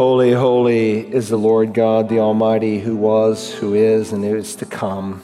Holy, holy is the Lord God, the Almighty, who was, who is, and who is to come.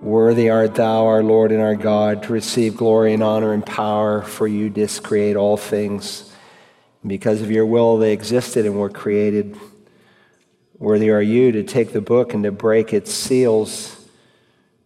Worthy art thou, our Lord and our God, to receive glory and honor and power, for you didst create all things. Because of your will, they existed and were created. Worthy are you to take the book and to break its seals,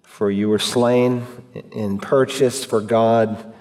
for you were slain and purchased for God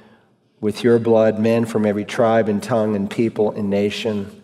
with your blood men from every tribe and tongue and people and nation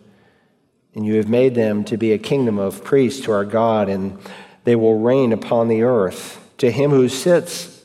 and you have made them to be a kingdom of priests to our God, and they will reign upon the earth. To him who sits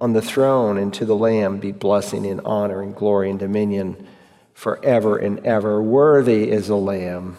on the throne and to the Lamb be blessing and honor and glory and dominion forever and ever. Worthy is the Lamb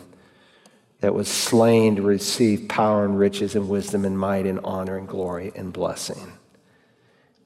that was slain to receive power and riches and wisdom and might and honor and glory and blessing.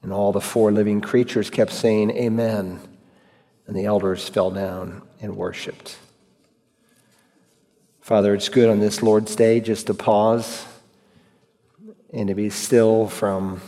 And all the four living creatures kept saying, Amen. And the elders fell down and worshiped. Father, it's good on this Lord's Day just to pause and to be still from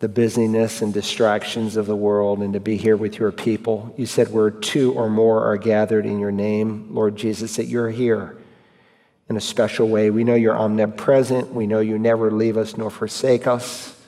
the busyness and distractions of the world and to be here with your people. You said where two or more are gathered in your name, Lord Jesus, that you're here in a special way. We know you're omnipresent. We know you never leave us nor forsake us.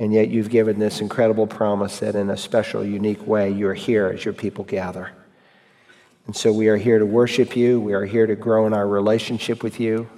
And yet you've given this incredible promise that in a special, unique way, you're here as your people gather. And so we are here to worship you. We are here to grow in our relationship with you,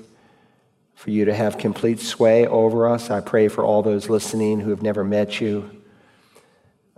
for you to have complete sway over us. I pray for all those listening who have never met you.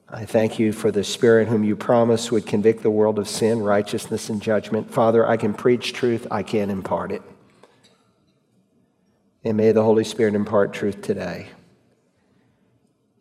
I thank you for the Spirit whom you promised would convict the world of sin, righteousness, and judgment. Father, I can preach truth, I can't impart it. And may the Holy Spirit impart truth today.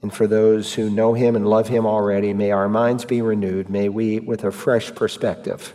And for those who know him and love him already, may our minds be renewed. May we, with a fresh perspective,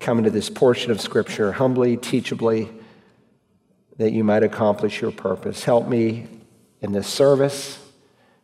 come into this portion of Scripture humbly, teachably, that you might accomplish your purpose. Help me in this service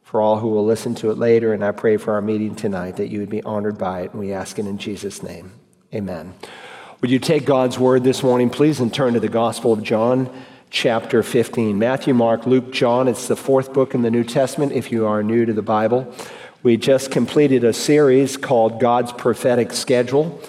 for all who will listen to it later, and I pray for our meeting tonight that you would be honored by it, and we ask it in Jesus' name. Amen. Would you take God's word this morning, please, and turn to the Gospel of John, chapter 15. Matthew, Mark, Luke, John. It's the fourth book in the New Testament if you are new to the Bible. We just completed a series called God's Prophetic Schedule.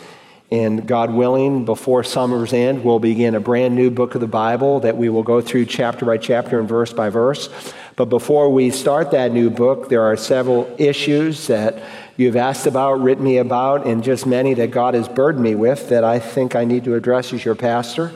And God willing, before summer's end, we'll begin a brand new book of the Bible that we will go through chapter by chapter and verse by verse. But before we start that new book, there are several issues that you've asked about, written me about, and just many that God has burdened me with that I think I need to address as your pastor.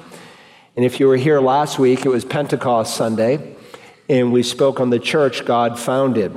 And if you were here last week, it was Pentecost Sunday, and we spoke on the church God founded.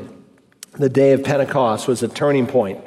The day of Pentecost was a turning point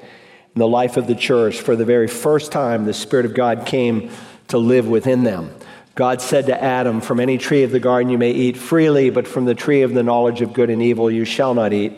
in the life of the church. For the very first time, the Spirit of God came to live within them. God said to Adam, From any tree of the garden you may eat freely, but from the tree of the knowledge of good and evil you shall not eat.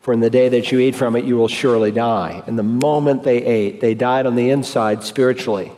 For in the day that you eat from it, you will surely die. And the moment they ate, they died on the inside spiritually.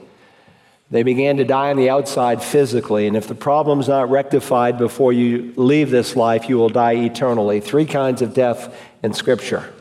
They began to die on the outside physically. And if the problem's not rectified before you leave this life, you will die eternally. Three kinds of death in Scripture.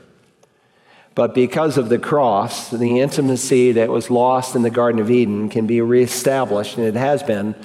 But because of the cross, the intimacy that was lost in the Garden of Eden can be reestablished, and it has been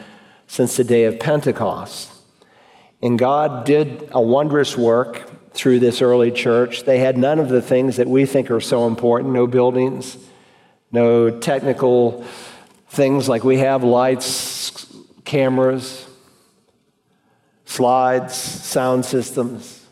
since the day of Pentecost. And God did a wondrous work through this early church. They had none of the things that we think are so important no buildings, no technical things like we have lights, cameras, slides, sound systems,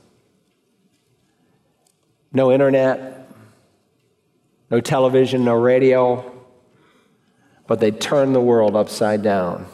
no internet no television, no radio, but they turned the world upside down.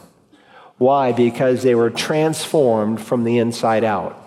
Why? Because they were transformed from the inside out.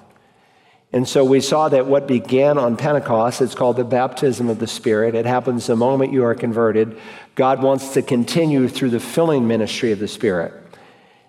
And so we saw that what began on Pentecost, it's called the baptism of the Spirit. It happens the moment you are converted. God wants to continue through the filling ministry of the Spirit.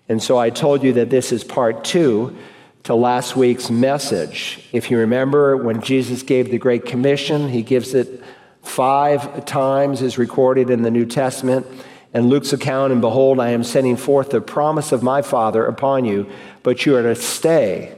And so I told you that this is part two to last week's message. If you remember, when Jesus gave the Great Commission, he gives it five times is recorded in the New Testament. And Luke's account, and behold, I am sending forth the promise of my Father upon you, but you are to stay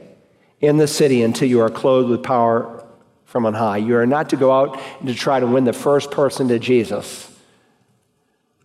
in the city until you are clothed with power from on high. You are not to go out and to try to win the first person to Jesus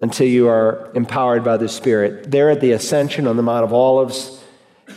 until you are empowered by the Spirit. There at the ascension on the Mount of Olives,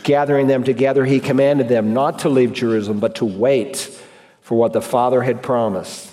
gathering them together, he commanded them not to leave Jerusalem, but to wait for what the Father had promised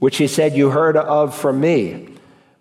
which he said, You heard of from me.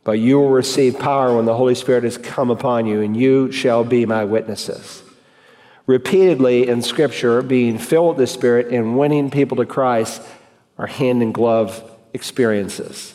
but you will receive power when the Holy Spirit has come upon you, and you shall be my witnesses. Repeatedly in Scripture, being filled with the Spirit and winning people to Christ are hand in glove experiences.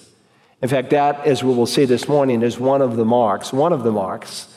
In fact, that, as we will see this morning, is one of the marks, one of the marks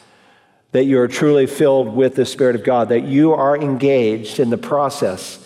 that you are truly filled with the Spirit of God, that you are engaged in the process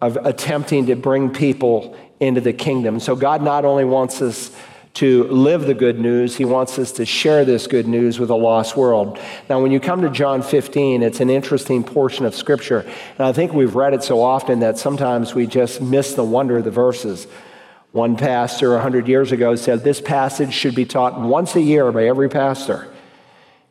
of attempting to bring people into the kingdom. So, God not only wants us to live the good news, He wants us to share this good news with a lost world. Now, when you come to John 15, it's an interesting portion of Scripture. And I think we've read it so often that sometimes we just miss the wonder of the verses. One pastor 100 years ago said this passage should be taught once a year by every pastor.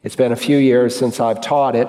It's been a few years since I've taught it,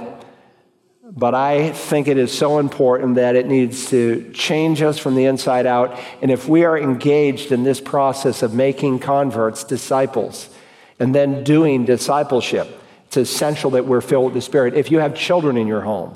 but I think it is so important that it needs to change us from the inside out. And if we are engaged in this process of making converts disciples and then doing discipleship, it's essential that we're filled with the Spirit. If you have children in your home,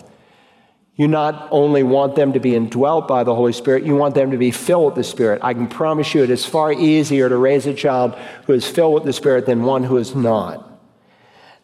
you not only want them to be indwelt by the Holy Spirit, you want them to be filled with the Spirit. I can promise you it is far easier to raise a child who is filled with the Spirit than one who is not.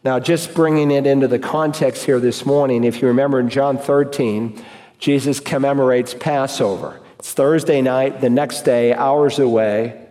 Now, just bringing it into the context here this morning, if you remember in John 13, Jesus commemorates Passover. It's Thursday night, the next day, hours away,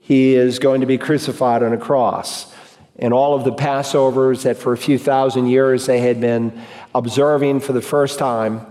he is going to be crucified on a cross. And all of the Passovers that for a few thousand years they had been observing for the first time,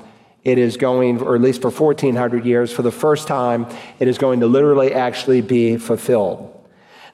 it is going, or at least for 1400 years, for the first time, it is going to literally actually be fulfilled.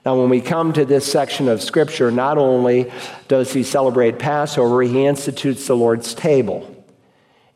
Now, when we come to this section of Scripture, not only does he celebrate Passover, he institutes the Lord's table.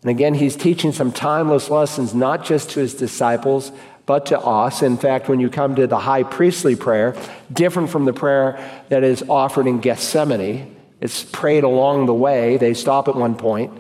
And again, he's teaching some timeless lessons, not just to his disciples, but to us. In fact, when you come to the high priestly prayer, different from the prayer that is offered in Gethsemane, it's prayed along the way. They stop at one point,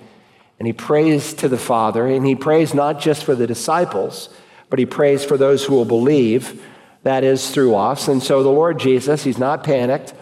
and he prays to the Father, and he prays not just for the disciples, but he prays for those who will believe that is through us. And so the Lord Jesus, he's not panicked,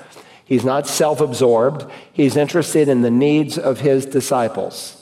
he's not self absorbed, he's interested in the needs of his disciples.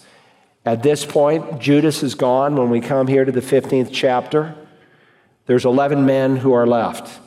At this point, Judas is gone when we come here to the 15th chapter. There's 11 men who are left.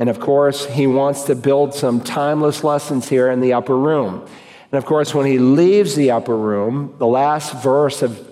And of course, he wants to build some timeless lessons here in the upper room. And of course, when he leaves the upper room, the last verse of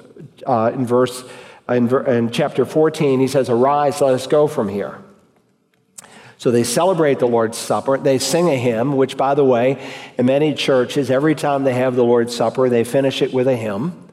uh, in verse in, in chapter 14, he says, "Arise, let us go from here." So they celebrate the Lord's Supper. They sing a hymn, which, by the way, in many churches, every time they have the Lord's Supper, they finish it with a hymn.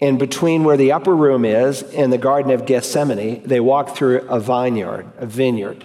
And between where the upper room is and the Garden of Gethsemane, they walk through a vineyard, a vineyard.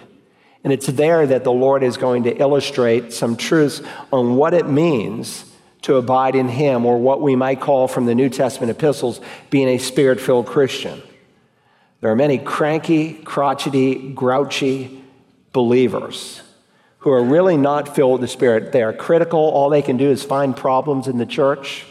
And it's there that the Lord is going to illustrate some truths on what it means to abide in Him, or what we might call from the New Testament epistles being a spirit filled Christian. There are many cranky, crotchety, grouchy believers who are really not filled with the Spirit. They are critical. All they can do is find problems in the church.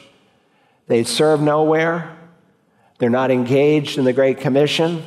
They serve nowhere. They're not engaged in the Great Commission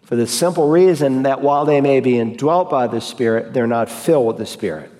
for the simple reason that while they may be indwelt by the Spirit, they're not filled with the Spirit.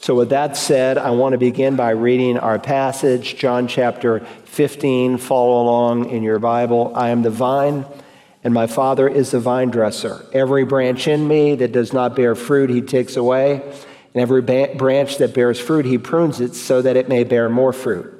So, with that said, I want to begin by reading our passage, John chapter 15. Follow along in your Bible. I am the vine and my Father is the vine dresser. Every branch in me that does not bear fruit, he takes away. And every ba- branch that bears fruit, he prunes it so that it may bear more fruit.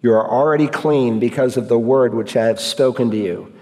You are already clean because of the word which I have spoken to you.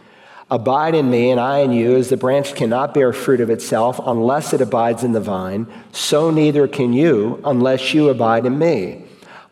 Abide in me, and I in you, as the branch cannot bear fruit of itself unless it abides in the vine, so neither can you unless you abide in me.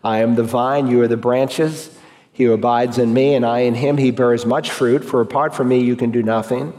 I am the vine, you are the branches. He who abides in me and I in him, he bears much fruit, for apart from me you can do nothing.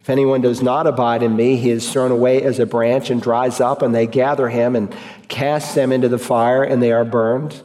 If anyone does not abide in me, he is thrown away as a branch and dries up, and they gather him and cast them into the fire, and they are burned.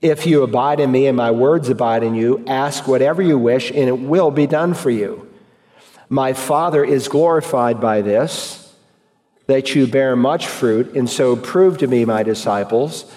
If you abide in me and my words abide in you, ask whatever you wish, and it will be done for you. My Father is glorified by this, that you bear much fruit, and so prove to me, my disciples.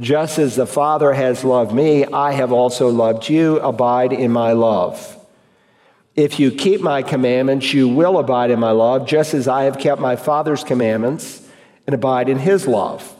Just as the Father has loved me, I have also loved you. Abide in my love. If you keep my commandments, you will abide in my love, just as I have kept my Father's commandments and abide in his love.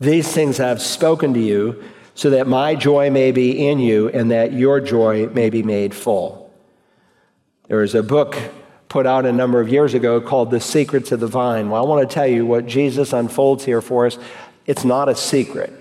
These things I have spoken to you, so that my joy may be in you and that your joy may be made full. There is a book put out a number of years ago called The Secrets of the Vine. Well, I want to tell you what Jesus unfolds here for us. It's not a secret.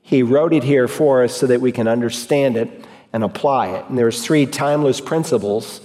He wrote it here for us so that we can understand it and apply it. And there's three timeless principles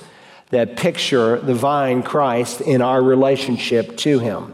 that picture the vine Christ in our relationship to him.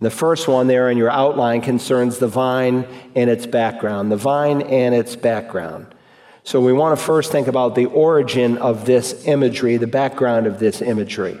The first one there in your outline concerns the vine and its background. The vine and its background. So we want to first think about the origin of this imagery, the background of this imagery.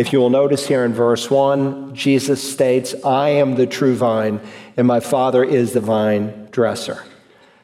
If you will notice here in verse 1, Jesus states, I am the true vine, and my Father is the vine dresser.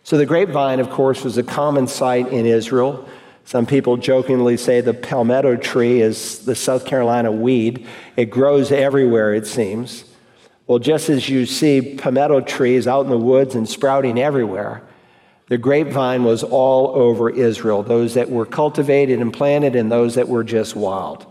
So the grapevine, of course, was a common sight in Israel. Some people jokingly say the palmetto tree is the South Carolina weed. It grows everywhere, it seems. Well, just as you see palmetto trees out in the woods and sprouting everywhere, the grapevine was all over Israel, those that were cultivated and planted and those that were just wild.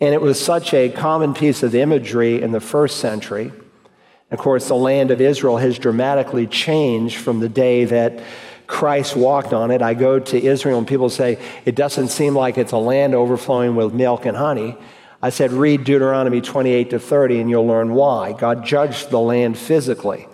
And it was such a common piece of imagery in the first century. Of course, the land of Israel has dramatically changed from the day that Christ walked on it. I go to Israel and people say, it doesn't seem like it's a land overflowing with milk and honey. I said, read Deuteronomy 28 to 30 and you'll learn why. God judged the land physically.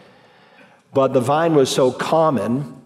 But the vine was so common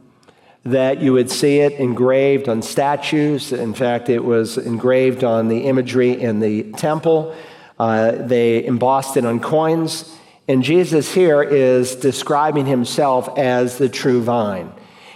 that you would see it engraved on statues. In fact, it was engraved on the imagery in the temple. Uh, they embossed it on coins. And Jesus here is describing himself as the true vine.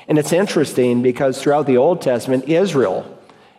And it's interesting because throughout the Old Testament, Israel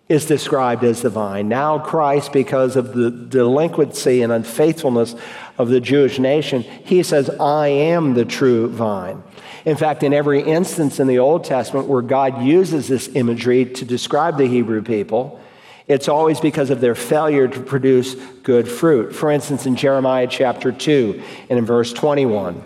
is described as the vine. Now, Christ, because of the delinquency and unfaithfulness of the Jewish nation, he says, I am the true vine. In fact, in every instance in the Old Testament where God uses this imagery to describe the Hebrew people, it's always because of their failure to produce good fruit. For instance, in Jeremiah chapter 2 and in verse 21,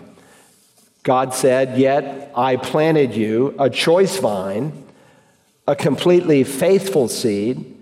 God said, Yet I planted you a choice vine a completely faithful seed,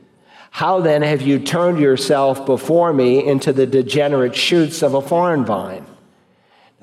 how then have you turned yourself before me into the degenerate shoots of a foreign vine?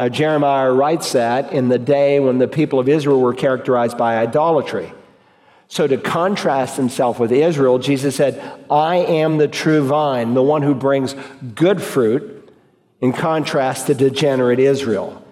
Now, Jeremiah writes that in the day when the people of Israel were characterized by idolatry. So, to contrast himself with Israel, Jesus said, I am the true vine, the one who brings good fruit, in contrast to degenerate Israel.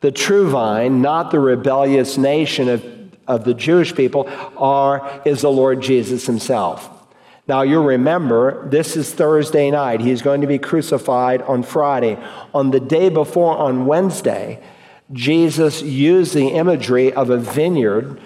The true vine, not the rebellious nation of of the Jewish people are is the Lord Jesus himself. Now you'll remember this is Thursday night. He's going to be crucified on Friday. On the day before on Wednesday, Jesus used the imagery of a vineyard,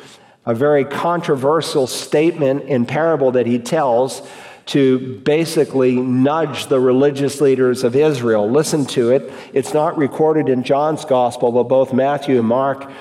a very controversial statement in parable that he tells to basically nudge the religious leaders of Israel. Listen to it. It's not recorded in John's gospel, but both Matthew and Mark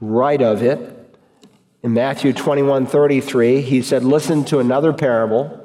write of it. In Matthew 21 33, he said, Listen to another parable.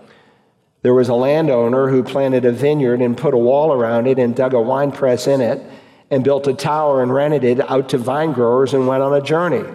There was a landowner who planted a vineyard and put a wall around it and dug a wine press in it and built a tower and rented it out to vine growers and went on a journey.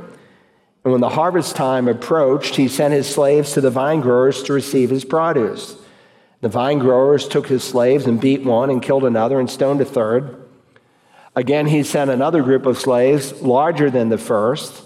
And when the harvest time approached, he sent his slaves to the vine growers to receive his produce. The vine growers took his slaves and beat one and killed another and stoned a third. Again, he sent another group of slaves, larger than the first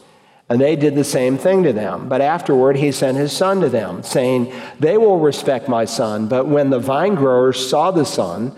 and they did the same thing to them. But afterward, he sent his son to them, saying, They will respect my son. But when the vine growers saw the son,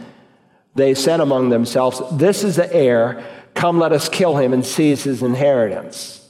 they said among themselves, This is the heir. Come, let us kill him and seize his inheritance.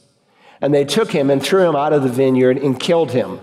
And they took him and threw him out of the vineyard and killed him.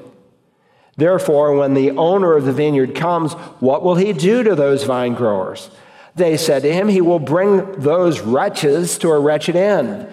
Therefore, when the owner of the vineyard comes, what will he do to those vine growers? They said to him, He will bring those wretches to a wretched end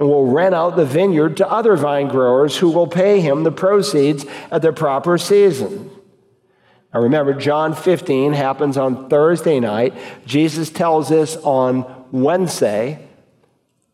and will rent out the vineyard to other vine growers who will pay him the proceeds at the proper season. Now remember, John 15 happens on Thursday night. Jesus tells this on Wednesday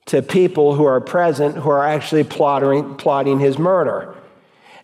to people who are present who are actually plotting, plotting his murder.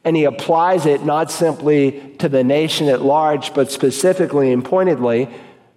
And he applies it not simply to the nation at large, but specifically and pointedly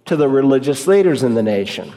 to the religious leaders in the nation.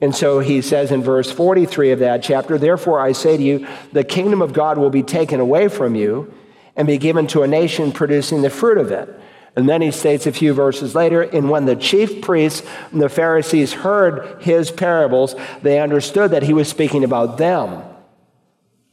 And so he says in verse 43 of that chapter, Therefore I say to you, the kingdom of God will be taken away from you and be given to a nation producing the fruit of it. And then he states a few verses later, and when the chief priests and the Pharisees heard his parables, they understood that he was speaking about them.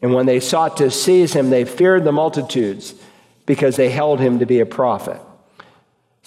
And when they sought to seize him, they feared the multitudes because they held him to be a prophet.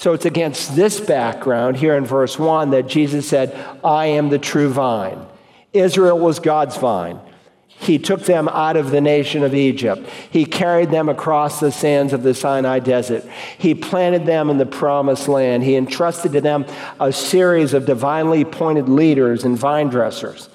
So it's against this background here in verse 1 that Jesus said, I am the true vine. Israel was God's vine. He took them out of the nation of Egypt. He carried them across the sands of the Sinai desert. He planted them in the promised land. He entrusted to them a series of divinely appointed leaders and vine dressers.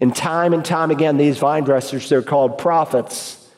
And time and time again, these vine dressers, they're called prophets.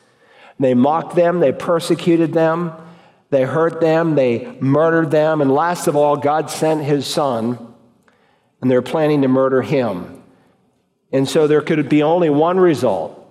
They mocked them, they persecuted them, they hurt them, they murdered them, and last of all, God sent his son, and they're planning to murder him. And so there could be only one result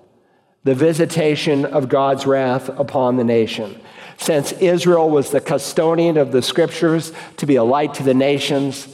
the visitation of God's wrath upon the nation. Since Israel was the custodian of the scriptures to be a light to the nations,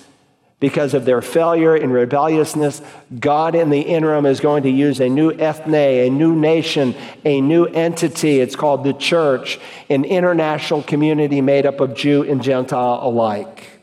because of their failure and rebelliousness, God in the interim is going to use a new ethne, a new nation, a new entity. It's called the church, an international community made up of Jew and Gentile alike.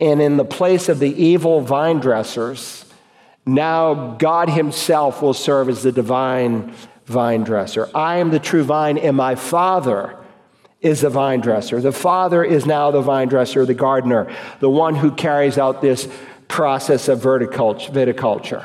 And in the place of the evil vine dressers, now God Himself will serve as the divine vine dresser. I am the true vine, and my Father is the vine dresser. The Father is now the vine dresser, the gardener, the one who carries out this process of viticulture.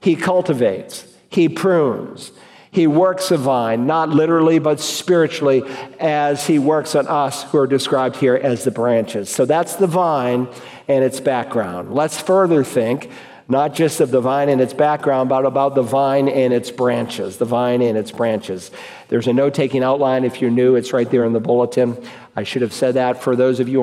He cultivates, he prunes, he works the vine, not literally, but spiritually, as he works on us who are described here as the branches. So that's the vine and its background. Let's further think not just of the vine and its background, but about the vine and its branches. The vine and its branches. There's a note taking outline if you're new, it's right there in the bulletin. I should have said that. For those of you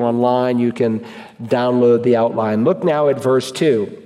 online, you can download the outline. Look now at verse 2.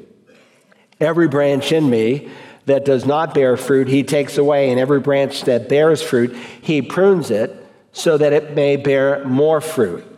Every branch in me that does not bear fruit, he takes away, and every branch that bears fruit, he prunes it so that it may bear more fruit.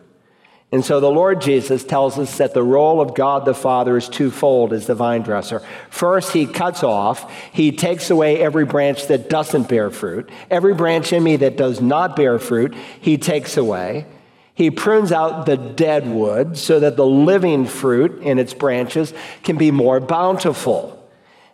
And so the Lord Jesus tells us that the role of God the Father is twofold as the vine dresser. First, he cuts off, he takes away every branch that doesn't bear fruit. Every branch in me that does not bear fruit, he takes away. He prunes out the dead wood so that the living fruit in its branches can be more bountiful.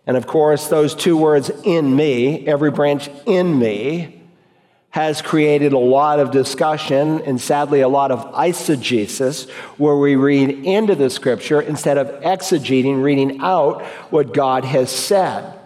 And of course, those two words, in me, every branch in me, has created a lot of discussion and sadly a lot of eisegesis where we read into the scripture instead of exegeting, reading out what God has said.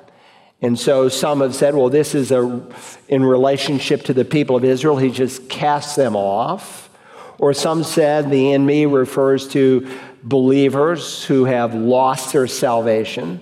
And so some have said, well, this is a, in relationship to the people of Israel, he just casts them off. Or some said the in me refers to believers who have lost their salvation.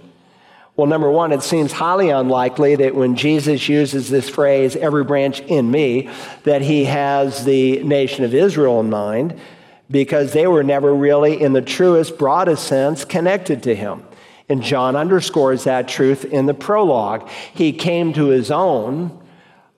Well, number one, it seems highly unlikely that when Jesus uses this phrase, every branch in me, that he has the nation of Israel in mind, because they were never really, in the truest, broadest sense, connected to him. And John underscores that truth in the prologue. He came to his own,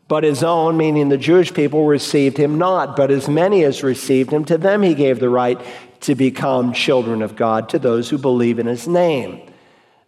but his own, meaning the Jewish people, received him not. But as many as received him, to them he gave the right to become children of God, to those who believe in his name.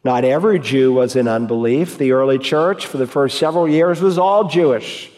Not every Jew was in unbelief. The early church, for the first several years, was all Jewish.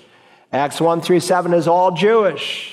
Acts 1 through 7 is all Jewish.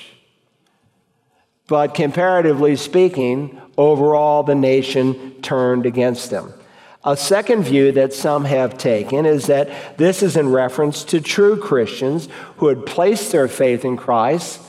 But comparatively speaking, overall, the nation turned against them. A second view that some have taken is that this is in reference to true Christians who had placed their faith in Christ,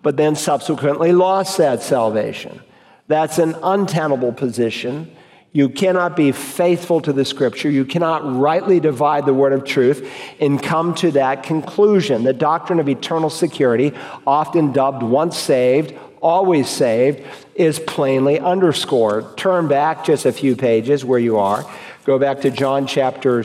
but then subsequently lost that salvation. That's an untenable position you cannot be faithful to the scripture. You cannot rightly divide the word of truth and come to that conclusion. The doctrine of eternal security, often dubbed once saved, always saved, is plainly underscored. Turn back just a few pages where you are. Go back to John chapter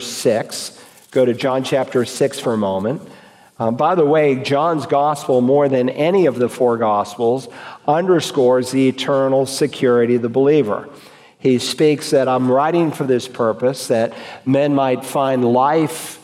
6. Go to John chapter 6 for a moment. Um, by the way, John's gospel, more than any of the four gospels, underscores the eternal security of the believer he speaks that I'm writing for this purpose, that men might find life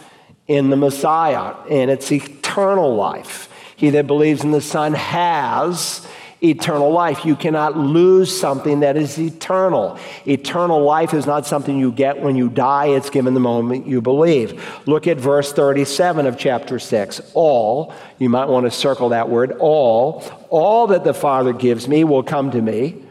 in the Messiah, and it's eternal life. He that believes in the Son has eternal life. You cannot lose something that is eternal. Eternal life is not something you get when you die, it's given the moment you believe. Look at verse 37 of chapter 6. All, you might want to circle that word, all, all that the Father gives me will come to me.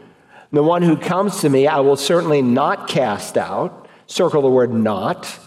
The one who comes to me, I will certainly not cast out. Circle the word not.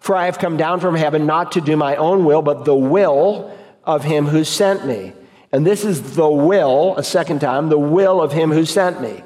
For I have come down from heaven not to do my own will, but the will of him who sent me. And this is the will, a second time, the will of him who sent me.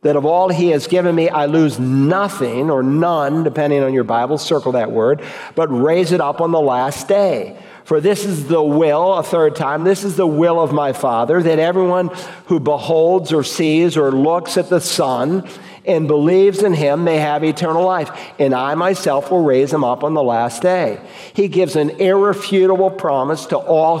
That of all he has given me, I lose nothing or none, depending on your Bible, circle that word, but raise it up on the last day. For this is the will, a third time, this is the will of my Father, that everyone who beholds or sees or looks at the Son and believes in him may have eternal life. And I myself will raise him up on the last day. He gives an irrefutable promise to all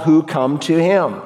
who come to him.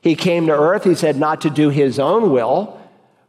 He came to earth, he said, not to do his own will,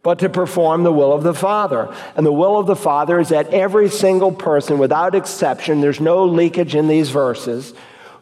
but to perform the will of the Father. And the will of the Father is that every single person, without exception, there's no leakage in these verses,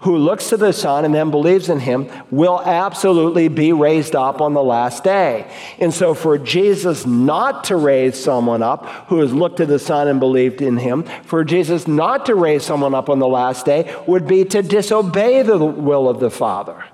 who looks to the Son and then believes in him will absolutely be raised up on the last day. And so, for Jesus not to raise someone up who has looked to the Son and believed in him, for Jesus not to raise someone up on the last day would be to disobey the will of the Father.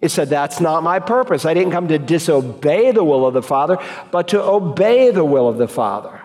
He said, That's not my purpose. I didn't come to disobey the will of the Father, but to obey the will of the Father.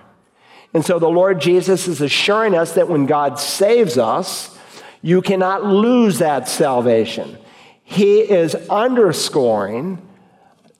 And so the Lord Jesus is assuring us that when God saves us, you cannot lose that salvation. He is underscoring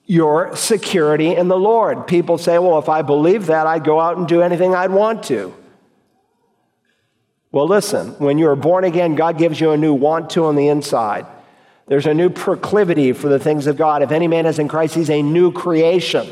your security in the Lord. People say, well, if I believe that, I'd go out and do anything I'd want to. Well, listen, when you're born again, God gives you a new want to on the inside. There's a new proclivity for the things of God. If any man is in Christ, he's a new creation.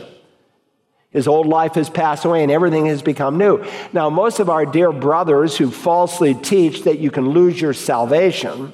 His old life has passed away and everything has become new. Now, most of our dear brothers who falsely teach that you can lose your salvation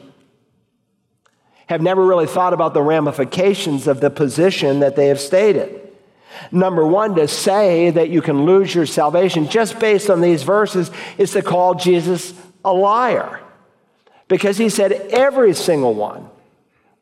have never really thought about the ramifications of the position that they have stated. Number one, to say that you can lose your salvation just based on these verses is to call Jesus a liar. Because he said every single one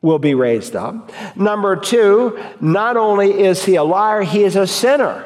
will be raised up. Number two, not only is he a liar, he is a sinner.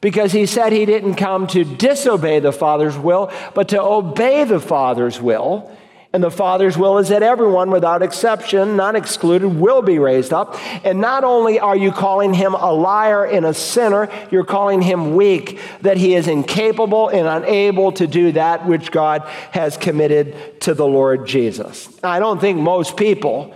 Because he said he didn't come to disobey the Father's will, but to obey the Father's will. And the Father's will is that everyone, without exception, not excluded, will be raised up. And not only are you calling him a liar and a sinner, you're calling him weak, that he is incapable and unable to do that which God has committed to the Lord Jesus. I don't think most people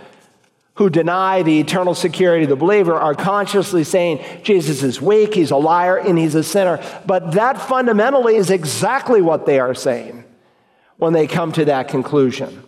who deny the eternal security of the believer are consciously saying Jesus is weak, he's a liar, and he's a sinner. But that fundamentally is exactly what they are saying when they come to that conclusion.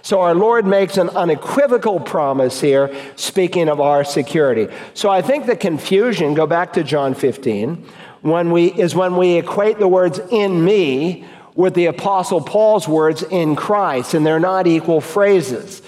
So our Lord makes an unequivocal promise here, speaking of our security. So I think the confusion, go back to John 15, when we, is when we equate the words in me with the Apostle Paul's words in Christ, and they're not equal phrases.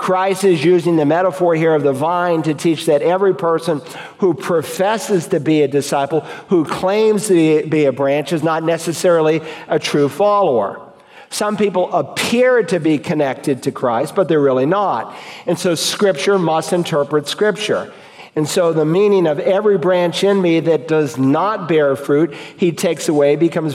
Christ is using the metaphor here of the vine to teach that every person who professes to be a disciple, who claims to be a branch, is not necessarily a true follower. Some people appear to be connected to Christ, but they're really not. And so Scripture must interpret Scripture. And so the meaning of every branch in me that does not bear fruit, he takes away, becomes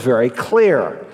very clear.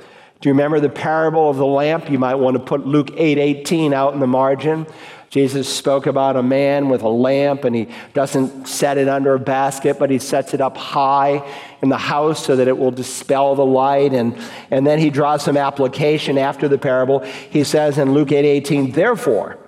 Do you remember the parable of the lamp? You might want to put Luke 8 18 out in the margin. Jesus spoke about a man with a lamp, and he doesn't set it under a basket, but he sets it up high in the house so that it will dispel the light. And, and then he draws some application after the parable. He says in Luke 8 18, Therefore,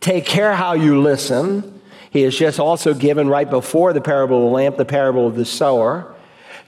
take care how you listen. He has just also given right before the parable of the lamp the parable of the sower.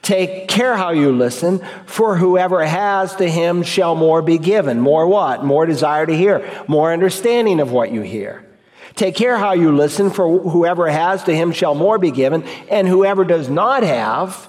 Take care how you listen, for whoever has to him shall more be given. More what? More desire to hear, more understanding of what you hear. Take care how you listen, for whoever has to him shall more be given, and whoever does not have,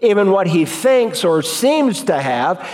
even what he thinks or seems to have,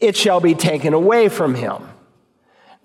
it shall be taken away from him.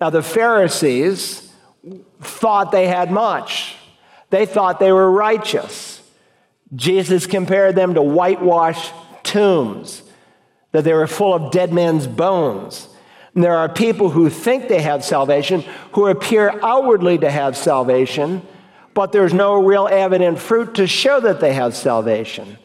Now, the Pharisees thought they had much, they thought they were righteous. Jesus compared them to whitewashed tombs, that they were full of dead men's bones. And there are people who think they have salvation, who appear outwardly to have salvation, but there's no real evident fruit to show that they have salvation.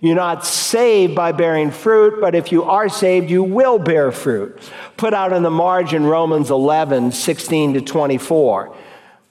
You're not saved by bearing fruit, but if you are saved, you will bear fruit. Put out in the margin Romans 11, 16 to 24.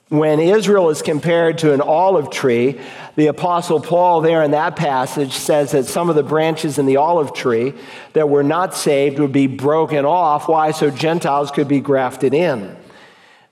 When Israel is compared to an olive tree, the Apostle Paul, there in that passage, says that some of the branches in the olive tree that were not saved would be broken off. Why? So Gentiles could be grafted in.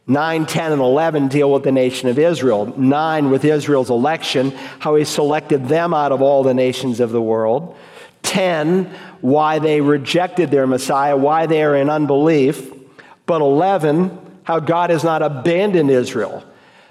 9, 10, and 11 deal with the nation of Israel. 9 with Israel's election, how he selected them out of all the nations of the world. 10, why they rejected their Messiah, why they are in unbelief. But 11, how God has not abandoned Israel.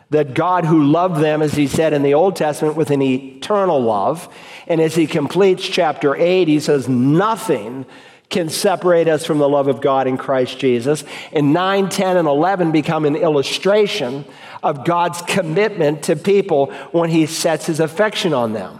That God, who loved them, as he said in the Old Testament, with an eternal love. And as he completes chapter 8, he says, Nothing can separate us from the love of God in Christ Jesus. And 9, 10, and 11 become an illustration of God's commitment to people when he sets his affection on them.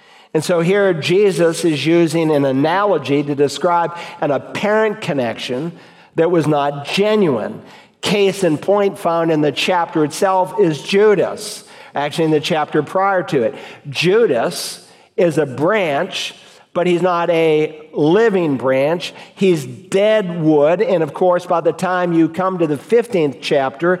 And so here Jesus is using an analogy to describe an apparent connection that was not genuine. Case in point found in the chapter itself is Judas, actually, in the chapter prior to it. Judas is a branch but he's not a living branch. He's dead wood. And of course, by the time you come to the 15th chapter,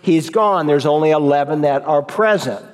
he's gone. There's only 11 that are present.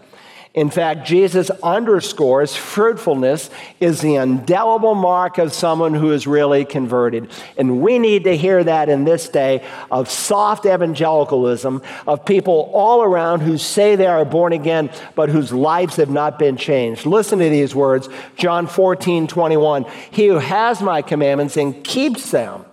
In fact, Jesus underscores fruitfulness is the indelible mark of someone who is really converted. And we need to hear that in this day of soft evangelicalism, of people all around who say they are born again, but whose lives have not been changed. Listen to these words John 14, 21. He who has my commandments and keeps them,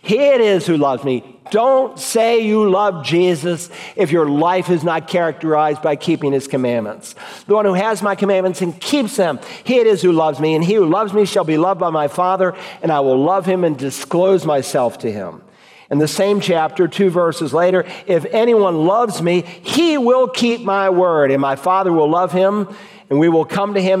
he it is who loves me. Don't say you love Jesus if your life is not characterized by keeping his commandments. The one who has my commandments and keeps them, he it is who loves me, and he who loves me shall be loved by my Father, and I will love him and disclose myself to him. In the same chapter, two verses later, if anyone loves me, he will keep my word, and my Father will love him, and we will come to him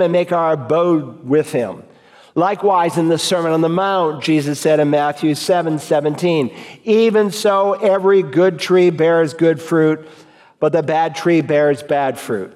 and make our abode with him. Likewise, in the Sermon on the Mount, Jesus said in Matthew 7 17, Even so, every good tree bears good fruit, but the bad tree bears bad fruit.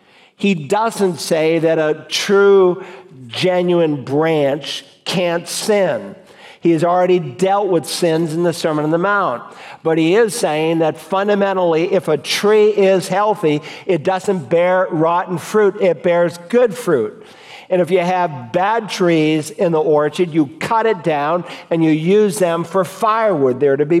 He doesn't say that a true, genuine branch can't sin. He has already dealt with sins in the Sermon on the Mount. But he is saying that fundamentally, if a tree is healthy, it doesn't bear rotten fruit, it bears good fruit. And if you have bad trees in the orchard, you cut it down and you use them for firewood there to be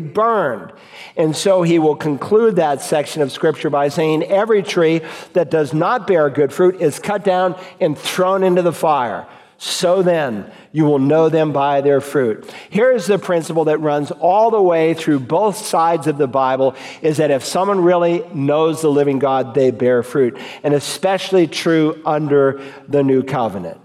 burned. And so he will conclude that section of scripture by saying, Every tree that does not bear good fruit is cut down and thrown into the fire. So then, you will know them by their fruit. Here's the principle that runs all the way through both sides of the Bible is that if someone really knows the living God, they bear fruit. And especially true under the new covenant.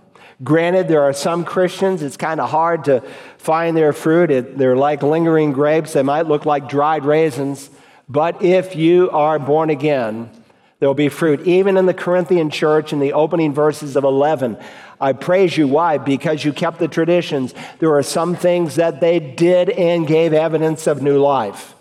Granted, there are some Christians, it's kind of hard to find their fruit. It, they're like lingering grapes, they might look like dried raisins. But if you are born again, there will be fruit. Even in the Corinthian church, in the opening verses of 11, I praise you. Why? Because you kept the traditions. There are some things that they did and gave evidence of new life.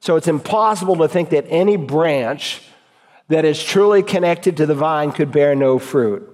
So it's impossible to think that any branch that is truly connected to the vine could bear no fruit.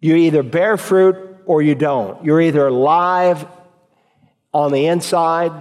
You either bear fruit or you don't. You're either alive on the inside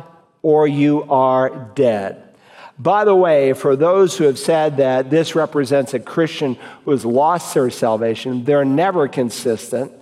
or you are dead. By the way, for those who have said that this represents a Christian who has lost their salvation, they're never consistent.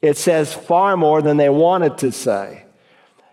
It says far more than they wanted to say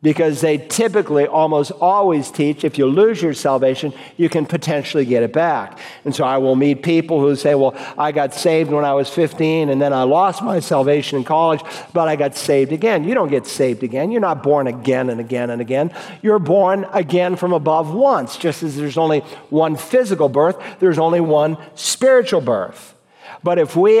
because they typically almost always teach if you lose your salvation, you can potentially get it back. And so I will meet people who say, Well, I got saved when I was 15 and then I lost my salvation in college, but I got saved again. You don't get saved again. You're not born again and again and again. You're born again from above once. Just as there's only one physical birth, there's only one spiritual birth. But if we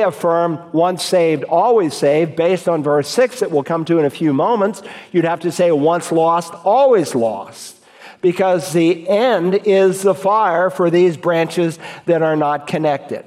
affirm once saved, always saved, based on verse 6 that we'll come to in a few moments, you'd have to say once lost, always lost. Because the end is the fire for these branches that are not connected.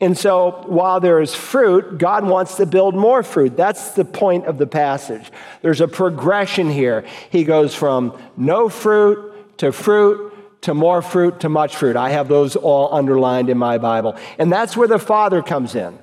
And so, while there is fruit, God wants to build more fruit. That's the point of the passage. There's a progression here. He goes from no fruit to fruit to more fruit to much fruit. I have those all underlined in my Bible. And that's where the Father comes in.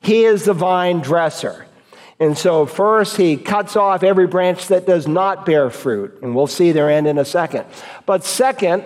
He is the vine dresser. And so, first, he cuts off every branch that does not bear fruit. And we'll see their end in a second. But second,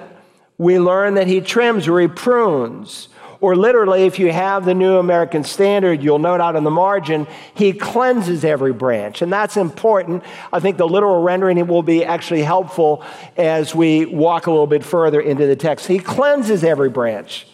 we learn that he trims or he prunes Or literally, if you have the New American Standard, you'll note out in the margin, he cleanses every branch. And that's important. I think the literal rendering will be actually helpful as we walk a little bit further into the text. He cleanses every branch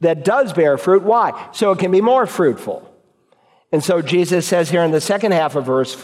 that does bear fruit. Why? So it can be more fruitful. And so Jesus says here in the second half of verse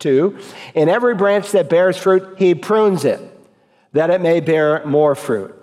2 In every branch that bears fruit, he prunes it, that it may bear more fruit.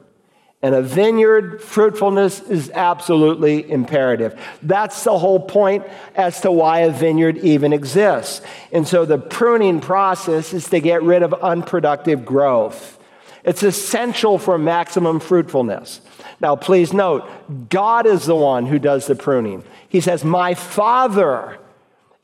And a vineyard fruitfulness is absolutely imperative. That's the whole point as to why a vineyard even exists. And so the pruning process is to get rid of unproductive growth. It's essential for maximum fruitfulness. Now, please note, God is the one who does the pruning. He says, My Father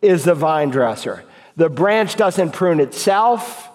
is the vine dresser. The branch doesn't prune itself,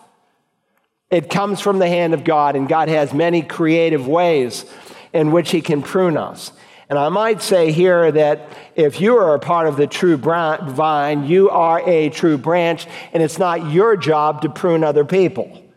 it comes from the hand of God, and God has many creative ways in which He can prune us. And I might say here that if you are a part of the true vine, you are a true branch, and it's not your job to prune other people.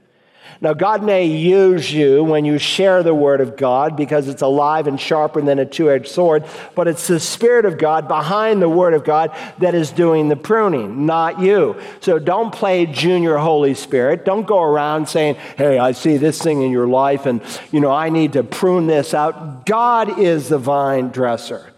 Now, God may use you when you share the Word of God because it's alive and sharper than a two edged sword, but it's the Spirit of God behind the Word of God that is doing the pruning, not you. So don't play junior Holy Spirit. Don't go around saying, hey, I see this thing in your life and, you know, I need to prune this out. God is the vine dresser.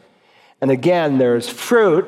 And again, there's fruit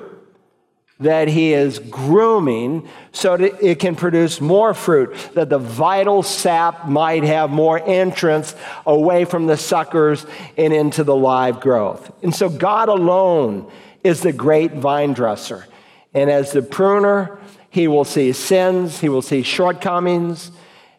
that he is grooming so that it can produce more fruit, that the vital sap might have more entrance away from the suckers and into the live growth. And so God alone is the great vine dresser. And as the pruner, he will see sins, he will see shortcomings,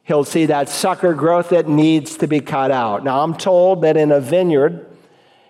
he'll see that sucker growth that needs to be cut out. Now, I'm told that in a vineyard,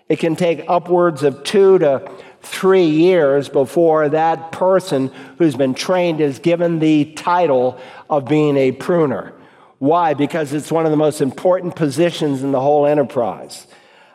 it can take upwards of two to three years before that person who's been trained is given the title of being a pruner. Why? Because it's one of the most important positions in the whole enterprise.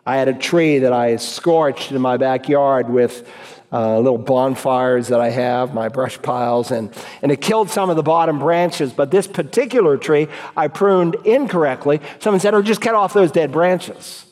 I had a tree that I scorched in my backyard with uh, little bonfires that I have, my brush piles, and, and it killed some of the bottom branches. But this particular tree I pruned incorrectly. Someone said, Oh, just cut off those dead branches.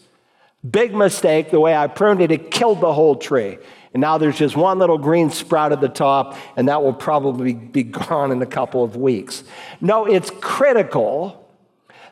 Big mistake. The way I pruned it, it killed the whole tree. And now there's just one little green sprout at the top, and that will probably be gone in a couple of weeks. No, it's critical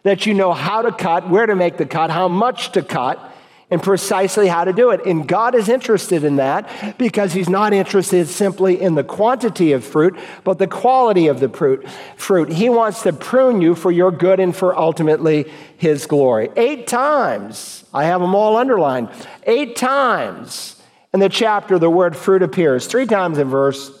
that you know how to cut, where to make the cut, how much to cut, and precisely how to do it. And God is interested in that because He's not interested simply in the quantity of fruit, but the quality of the fruit. Fruit. He wants to prune you for your good and for ultimately His glory. Eight times, I have them all underlined. Eight times in the chapter, the word fruit appears three times in verse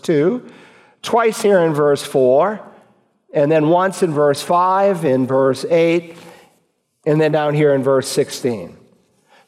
2, twice here in verse 4, and then once in verse 5, in verse 8, and then down here in verse 16.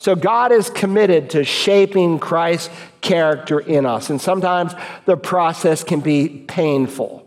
So God is committed to shaping Christ's character in us. And sometimes the process can be painful.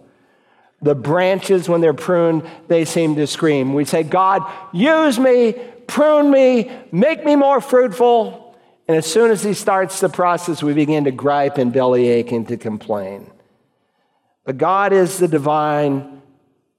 The branches, when they're pruned, they seem to scream. We say, God, use me, prune me, make me more fruitful. And as soon as he starts the process, we begin to gripe and bellyache and to complain. But God is the divine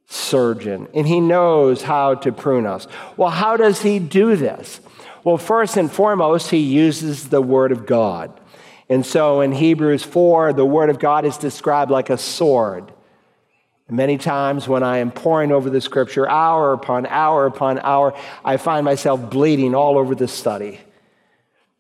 surgeon, and he knows how to prune us. Well, how does he do this? Well, first and foremost, he uses the Word of God. And so in Hebrews 4, the Word of God is described like a sword. Many times when I am poring over the scripture, hour upon hour upon hour, I find myself bleeding all over the study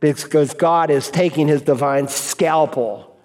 because God is taking his divine scalpel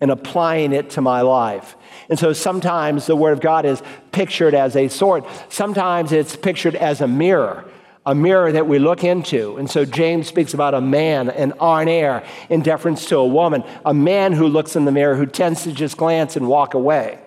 and applying it to my life. And so sometimes the Word of God is pictured as a sword, sometimes it's pictured as a mirror. A mirror that we look into. And so James speaks about a man, an aner, in deference to a woman, a man who looks in the mirror who tends to just glance and walk away.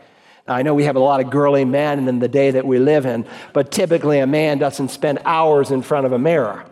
Now, I know we have a lot of girly men in the day that we live in, but typically a man doesn't spend hours in front of a mirror.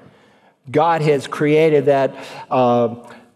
God has created that uh,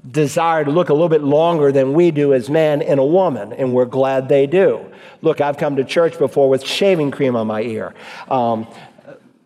desire to look a little bit longer than we do as men and a woman, and we're glad they do. Look, I've come to church before with shaving cream on my ear. Um,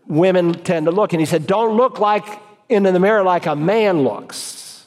women tend to look, and he said, Don't look like into the mirror like a man looks.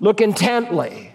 Look intently.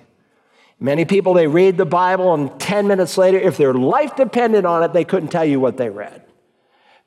Many people, they read the Bible, and 10 minutes later, if their life depended on it, they couldn't tell you what they read.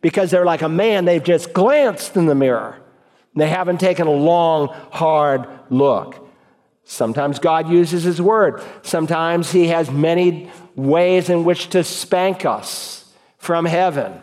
Because they're like a man, they've just glanced in the mirror. They haven't taken a long, hard look. Sometimes God uses His word. Sometimes He has many ways in which to spank us from heaven.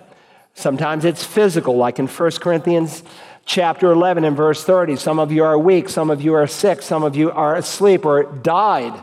Sometimes it's physical, like in 1 Corinthians chapter 11 and verse 30. Some of you are weak, some of you are sick, some of you are asleep or died.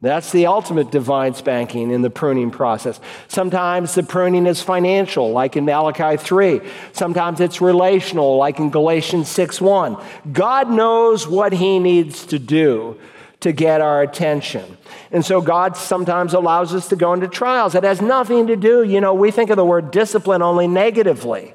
That's the ultimate divine spanking in the pruning process. Sometimes the pruning is financial, like in Malachi 3. Sometimes it's relational, like in Galatians 6 1. God knows what He needs to do to get our attention. And so God sometimes allows us to go into trials. It has nothing to do, you know, we think of the word discipline only negatively.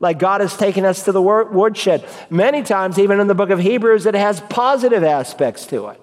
Like God has taken us to the woodshed. Many times, even in the book of Hebrews, it has positive aspects to it.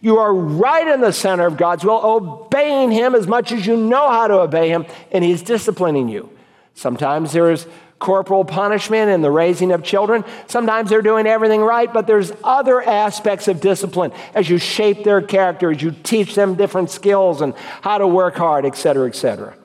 You are right in the center of God's will, obeying Him as much as you know how to obey Him, and He's disciplining you. Sometimes there's corporal punishment and the raising of children. Sometimes they're doing everything right, but there's other aspects of discipline as you shape their character, as you teach them different skills and how to work hard, et cetera, et cetera.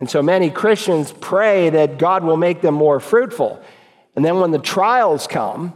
And so many Christians pray that God will make them more fruitful. And then when the trials come,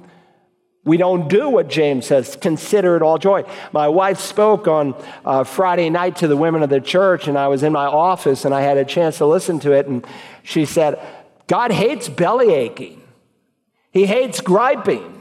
we don't do what James says, consider it all joy. My wife spoke on uh, Friday night to the women of the church, and I was in my office and I had a chance to listen to it. And she said, God hates belly aching, He hates griping.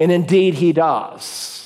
And indeed, He does.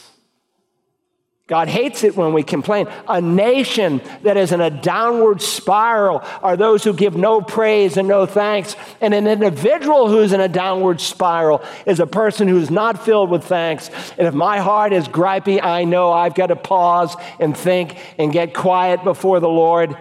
God hates it when we complain. A nation that is in a downward spiral are those who give no praise and no thanks. And an individual who's in a downward spiral is a person who's not filled with thanks. And if my heart is gripey, I know I've got to pause and think and get quiet before the Lord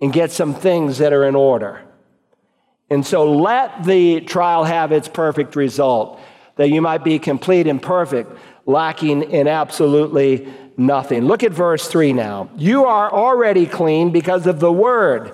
and get some things that are in order. And so let the trial have its perfect result, that you might be complete and perfect, lacking in absolutely nothing. Look at verse 3 now. You are already clean because of the word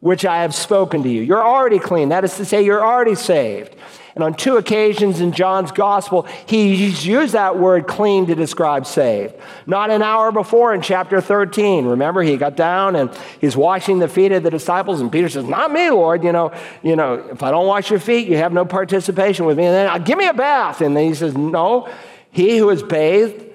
which I have spoken to you. You're already clean. That is to say, you're already saved. And on two occasions in John's gospel, he's used that word clean to describe saved. Not an hour before in chapter 13. Remember, he got down and he's washing the feet of the disciples, and Peter says, Not me, Lord. You know, you know, if I don't wash your feet, you have no participation with me. And then give me a bath. And then he says, No, he who is bathed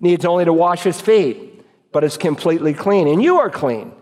needs only to wash his feet, but is completely clean. And you are clean,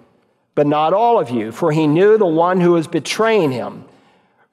but not all of you, for he knew the one who was betraying him.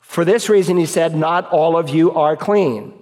For this reason, he said, Not all of you are clean.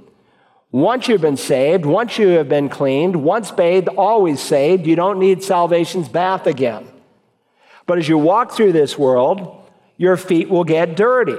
Once you've been saved, once you have been cleaned, once bathed, always saved, you don't need salvation's bath again. But as you walk through this world, your feet will get dirty.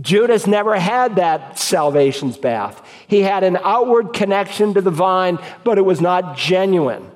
Judas never had that salvation's bath. He had an outward connection to the vine, but it was not genuine.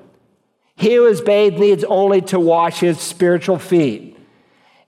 He who is bathed needs only to wash his spiritual feet.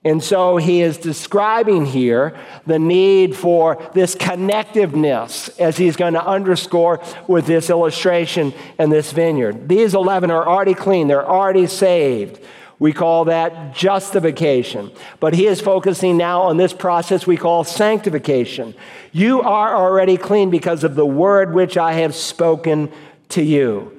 And so he is describing here the need for this connectiveness as he's going to underscore with this illustration and this vineyard. These 11 are already clean, they're already saved. We call that justification. But he is focusing now on this process we call sanctification. You are already clean because of the word which I have spoken to you.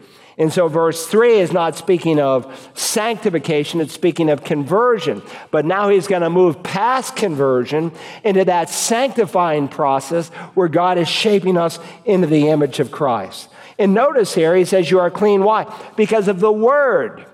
And so, verse 3 is not speaking of sanctification, it's speaking of conversion. But now he's going to move past conversion into that sanctifying process where God is shaping us into the image of Christ. And notice here, he says, You are clean. Why? Because of the word.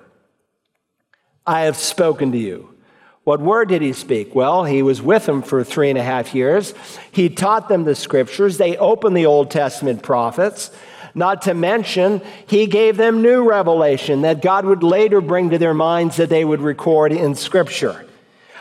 I have spoken to you. What word did he speak? Well, he was with them for three and a half years. He taught them the scriptures. They opened the Old Testament prophets. Not to mention, he gave them new revelation that God would later bring to their minds that they would record in scripture.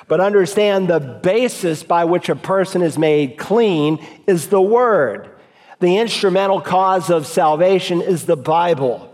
But understand the basis by which a person is made clean is the word. The instrumental cause of salvation is the Bible.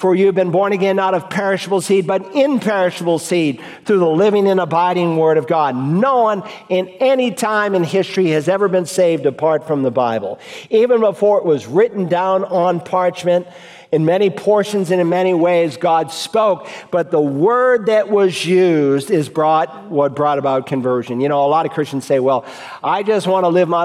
For you have been born again not of perishable seed, but imperishable seed through the living and abiding word of God. No one in any time in history has ever been saved apart from the Bible. Even before it was written down on parchment, in many portions and in many ways, God spoke, but the word that was used is brought what brought about conversion. You know, a lot of Christians say, well, I just want to live my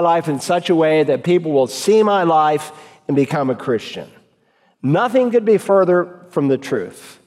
life in such a way that people will see my life and become a Christian. Nothing could be further from the truth.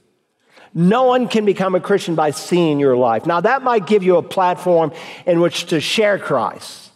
No one can become a Christian by seeing your life. Now, that might give you a platform in which to share Christ,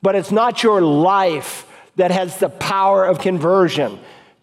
but it's not your life that has the power of conversion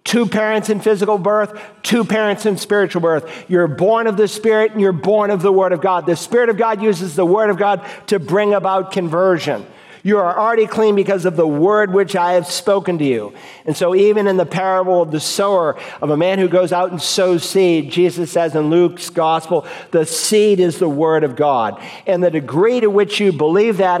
Two parents in physical birth, two parents in spiritual birth. You're born of the Spirit and you're born of the Word of God. The Spirit of God uses the Word of God to bring about conversion. You are already clean because of the word which I have spoken to you. And so, even in the parable of the sower, of a man who goes out and sows seed, Jesus says in Luke's gospel, the seed is the word of God. And the degree to which you believe that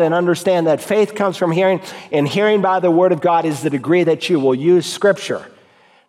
and understand that faith comes from hearing, and hearing by the word of God is the degree that you will use scripture.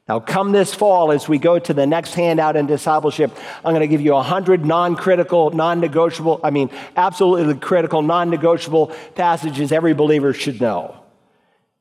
Now, come this fall, as we go to the next handout in discipleship, I'm going to give you 100 non critical, non negotiable, I mean, absolutely critical, non negotiable passages every believer should know.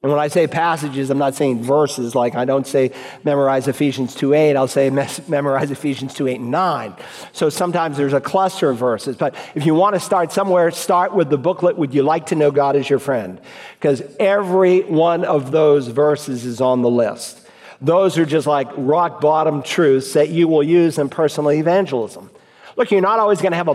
And when I say passages, I'm not saying verses, like I don't say memorize Ephesians 2 8, I'll say memorize Ephesians 2 8 and 9. So sometimes there's a cluster of verses. But if you want to start somewhere, start with the booklet, Would You Like to Know God as Your Friend? Because every one of those verses is on the list. Those are just like rock bottom truths that you will use in personal evangelism. Look, you're not always going to have a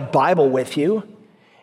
Bible with you,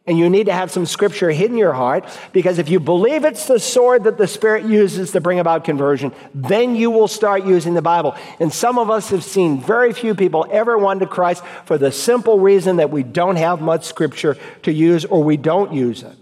and you need to have some scripture hidden in your heart because if you believe it's the sword that the Spirit uses to bring about conversion, then you will start using the Bible. And some of us have seen very few people ever won to Christ for the simple reason that we don't have much scripture to use or we don't use it.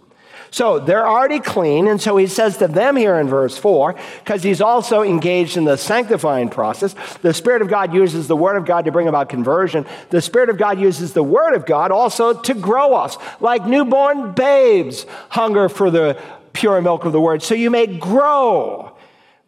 So they're already clean. And so he says to them here in verse 4, because he's also engaged in the sanctifying process. The Spirit of God uses the Word of God to bring about conversion. The Spirit of God uses the Word of God also to grow us, like newborn babes hunger for the pure milk of the Word, so you may grow.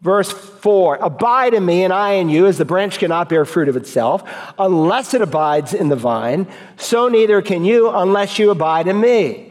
Verse 4 Abide in me, and I in you, as the branch cannot bear fruit of itself, unless it abides in the vine, so neither can you unless you abide in me.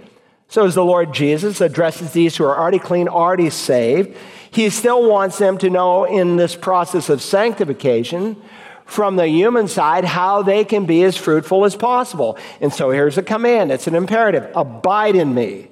So, as the Lord Jesus addresses these who are already clean, already saved, he still wants them to know in this process of sanctification from the human side how they can be as fruitful as possible. And so here's a command it's an imperative abide in me.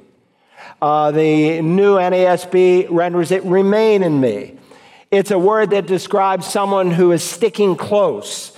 Uh, the new NASB renders it remain in me. It's a word that describes someone who is sticking close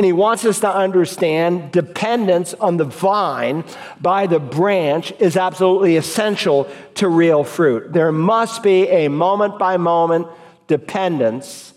and he wants us to understand dependence on the vine by the branch is absolutely essential to real fruit. There must be a moment by moment dependence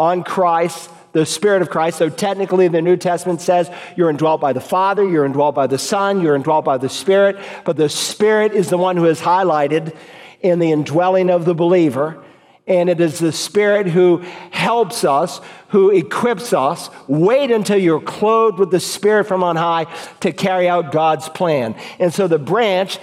on Christ, the Spirit of Christ. So technically, the New Testament says you're indwelt by the Father, you're indwelt by the Son, you're indwelt by the Spirit, but the Spirit is the one who is highlighted in the indwelling of the believer and it is the Spirit who helps us, who equips us. Wait until you're clothed with the Spirit from on high to carry out God's plan. And so the branch,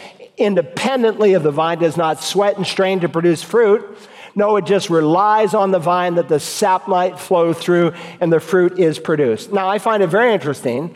independently of the vine, does not sweat and strain to produce fruit. No, it just relies on the vine that the sap might flow through and the fruit is produced. Now, I find it very interesting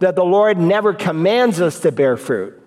that the Lord never commands us to bear fruit,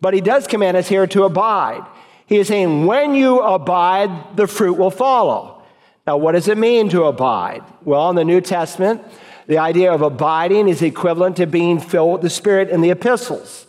but He does command us here to abide. He is saying, when you abide, the fruit will follow. Now, what does it mean to abide? Well, in the New Testament, the idea of abiding is equivalent to being filled with the Spirit in the epistles.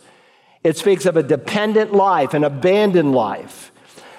It speaks of a dependent life, an abandoned life.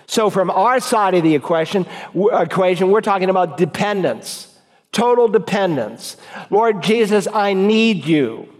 So, from our side of the equation, equation we're talking about dependence, total dependence. Lord Jesus, I need you.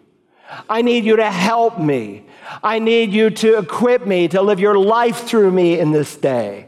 I need you to help me. I need you to equip me to live your life through me in this day.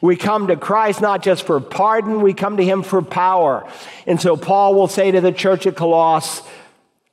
We come to Christ not just for pardon, we come to him for power. And so Paul will say to the church at Colossus,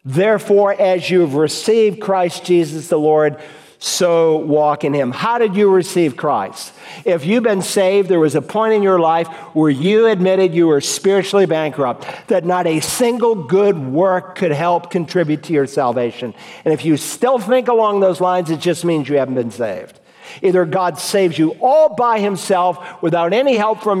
Therefore, as you've received Christ Jesus the Lord, so walk in him. How did you receive Christ? If you've been saved, there was a point in your life where you admitted you were spiritually bankrupt, that not a single good work could help contribute to your salvation. And if you still think along those lines, it just means you haven't been saved. Either God saves you all by himself without any help from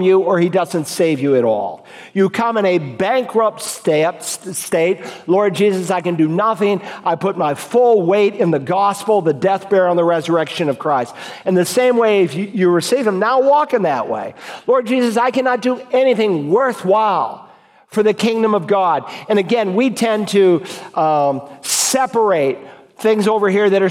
you, or he doesn't save you at all. You come in a bankrupt state. Lord Jesus, I can do nothing. I put my full weight in the gospel, the death, burial, and the resurrection of Christ. In the same way, if you, you receive him, now walk in that way. Lord Jesus, I cannot do anything worthwhile for the kingdom of God. And again, we tend to um, separate things over here that are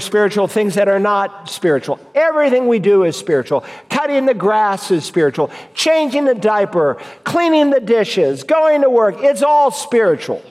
spiritual, things that are not spiritual. Everything we do is spiritual. Cutting the grass is spiritual. Changing the diaper, cleaning the dishes, going to work, it's all spiritual.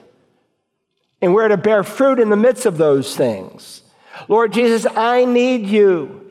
And we're to bear fruit in the midst of those things. Lord Jesus, I need you.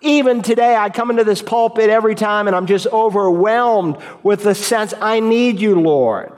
Even today, I come into this pulpit every time and I'm just overwhelmed with the sense, I need you, Lord.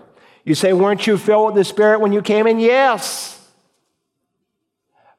You say, weren't you filled with the Spirit when you came in? Yes.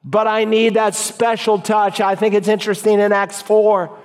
But I need that special touch. I think it's interesting in Acts 4.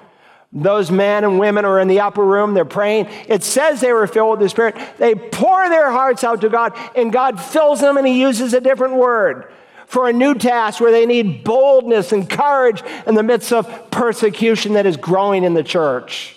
Those men and women are in the upper room, they're praying. It says they were filled with the Spirit. They pour their hearts out to God, and God fills them, and He uses a different word for a new task where they need boldness and courage in the midst of persecution that is growing in the church.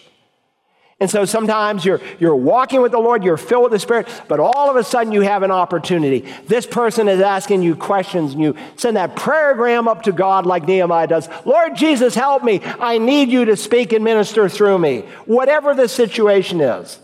And so sometimes you're, you're walking with the Lord, you're filled with the Spirit, but all of a sudden you have an opportunity. This person is asking you questions, and you send that prayergram up to God like Nehemiah does Lord Jesus, help me. I need you to speak and minister through me, whatever the situation is.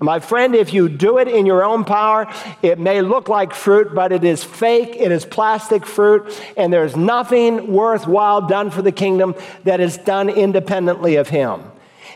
And my friend, if you do it in your own power, it may look like fruit, but it is fake, it is plastic fruit, and there's nothing worthwhile done for the kingdom that is done independently of Him.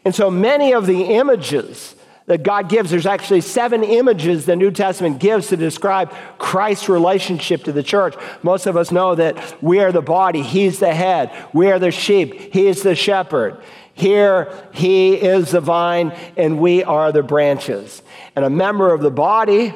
And so many of the images that God gives, there's actually seven images the New Testament gives to describe Christ's relationship to the church. Most of us know that we are the body, He's the head. We are the sheep, He's the shepherd. Here, He is the vine, and we are the branches. And a member of the body,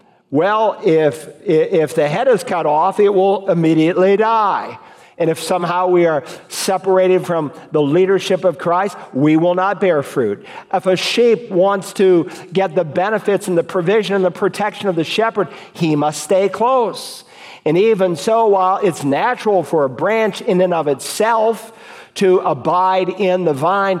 well, if, if the head is cut off, it will immediately die. And if somehow we are separated from the leadership of Christ, we will not bear fruit. If a sheep wants to get the benefits and the provision and the protection of the shepherd, he must stay close. And even so, while it's natural for a branch in and of itself to abide in the vine,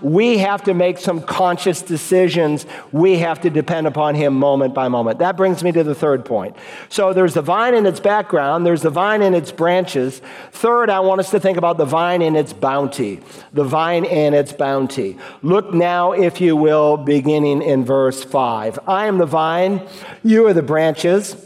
we have to make some conscious decisions. We have to depend upon Him moment by moment. That brings me to the third point. So there's the vine in its background, there's the vine in its branches. Third, I want us to think about the vine in its bounty. The vine and its bounty. Look now, if you will, beginning in verse 5. I am the vine, you are the branches.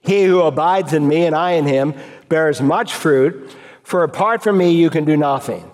He who abides in me and I in him bears much fruit. For apart from me, you can do nothing.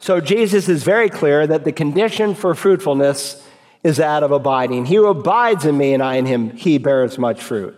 So Jesus is very clear that the condition for fruitfulness is that of abiding. He who abides in me and I in him, he bears much fruit.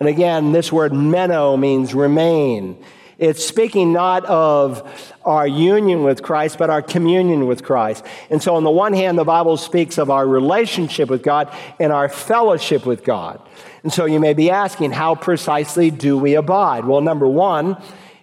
And again, this word meno means remain. It's speaking not of our union with Christ, but our communion with Christ. And so, on the one hand, the Bible speaks of our relationship with God and our fellowship with God. And so, you may be asking, how precisely do we abide? Well, number one,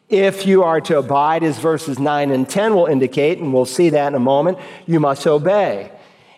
if you are to abide, as verses 9 and 10 will indicate, and we'll see that in a moment, you must obey.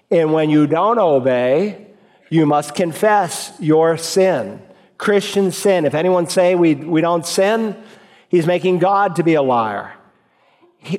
And when you don't obey, you must confess your sin. Christian sin. If anyone say we, we don't sin, he's making God to be a liar.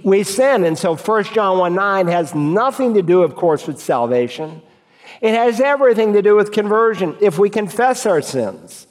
We sin, and so 1 John 1 9 has nothing to do, of course, with salvation. It has everything to do with conversion. If we confess our sins,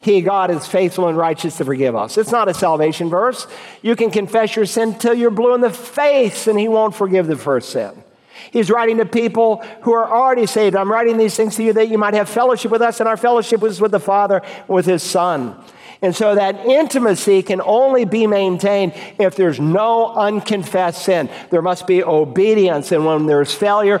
he, God, is faithful and righteous to forgive us. It's not a salvation verse. You can confess your sin till you're blue in the face, and He won't forgive the first sin. He's writing to people who are already saved. I'm writing these things to you that you might have fellowship with us, and our fellowship was with the Father, with His Son. And so that intimacy can only be maintained if there's no unconfessed sin. There must be obedience. And when there's failure,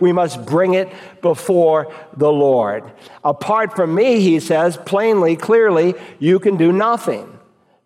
we must bring it before the Lord. Apart from me, he says plainly, clearly, you can do nothing.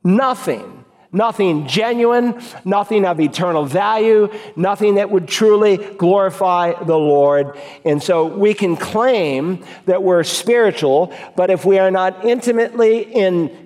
Nothing nothing genuine, nothing of eternal value, nothing that would truly glorify the Lord. And so we can claim that we're spiritual, but if we are not intimately in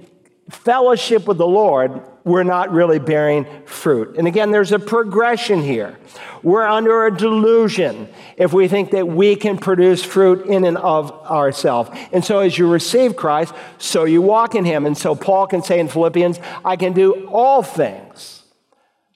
fellowship with the Lord, we're not really bearing fruit. And again, there's a progression here. We're under a delusion if we think that we can produce fruit in and of ourselves. And so, as you receive Christ, so you walk in Him. And so, Paul can say in Philippians, I can do all things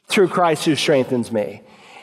through Christ who strengthens me.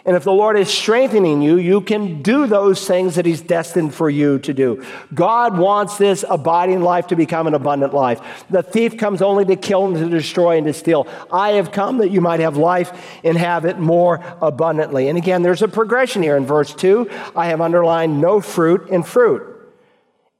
And if the Lord is strengthening you, you can do those things that He's destined for you to do. God wants this abiding life to become an abundant life. The thief comes only to kill and to destroy and to steal. I have come that you might have life and have it more abundantly. And again, there's a progression here in verse 2. I have underlined no fruit in fruit,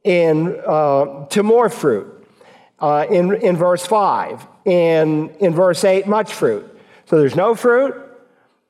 in, uh, to more fruit. Uh, in, in verse 5, in, in verse 8, much fruit. So there's no fruit,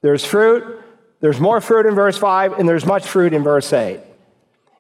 there's fruit, there's more fruit in verse 5, and there's much fruit in verse 8.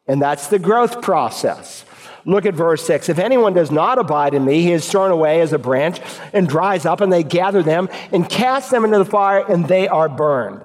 And that's the growth process. Look at verse 6. If anyone does not abide in me, he is thrown away as a branch and dries up, and they gather them and cast them into the fire, and they are burned.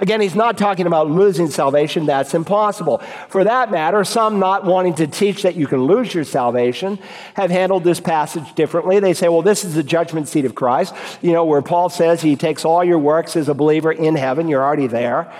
Again, he's not talking about losing salvation. That's impossible. For that matter, some not wanting to teach that you can lose your salvation have handled this passage differently. They say, well, this is the judgment seat of Christ, you know, where Paul says he takes all your works as a believer in heaven. You're already there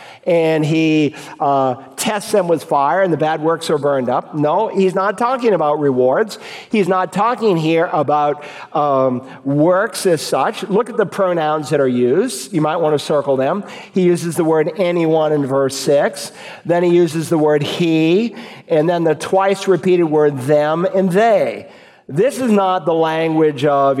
and he uh, tests them with fire and the bad works are burned up. No, he's not talking about rewards. He's not talking here about um, works as such. Look at the pronouns that are used. You might want to circle them. He uses the word anyone in verse 6. Then he uses the word he, and then the twice repeated word them and they. This is not the language of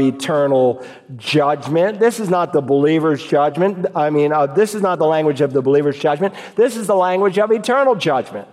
eternal judgment. This is not the believer's judgment. I mean, uh, this is not the language of the believer's judgment. This is the language of eternal judgment.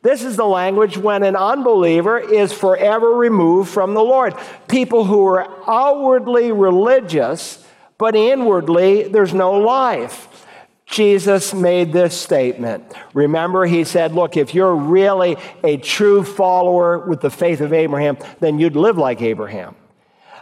This is the language when an unbeliever is forever removed from the Lord. People who are outwardly religious, but inwardly there's no life. Jesus made this statement. Remember, he said, Look, if you're really a true follower with the faith of Abraham, then you'd live like Abraham.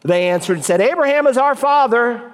They answered and said, Abraham is our father.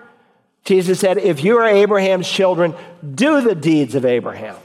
Jesus said, If you are Abraham's children, do the deeds of Abraham.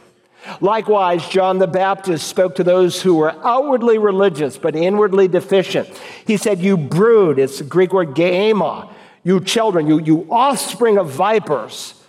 Likewise, John the Baptist spoke to those who were outwardly religious but inwardly deficient. He said, You brood, it's the Greek word gaema, you children, you, you offspring of vipers.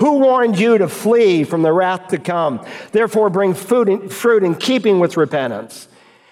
Who warned you to flee from the wrath to come? Therefore, bring food fruit in keeping with repentance.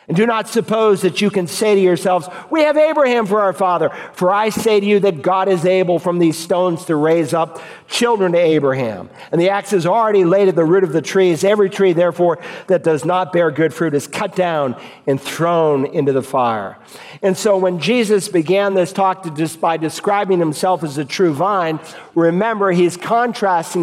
And do not suppose that you can say to yourselves, We have Abraham for our father. For I say to you that God is able from these stones to raise up children to Abraham. And the axe is already laid at the root of the trees. Every tree, therefore, that does not bear good fruit is cut down and thrown into the fire. And so when Jesus began this talk just by describing himself as a true vine, remember he's contrasting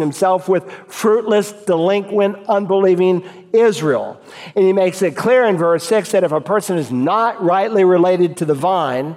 himself with fruitless, delinquent, unbelieving Israel. And he makes it clear in verse 6 that if a person is not rightly related to the vine,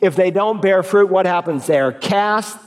if they don't bear fruit, what happens? They are cast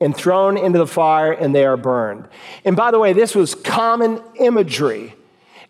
and thrown into the fire and they are burned. And by the way, this was common imagery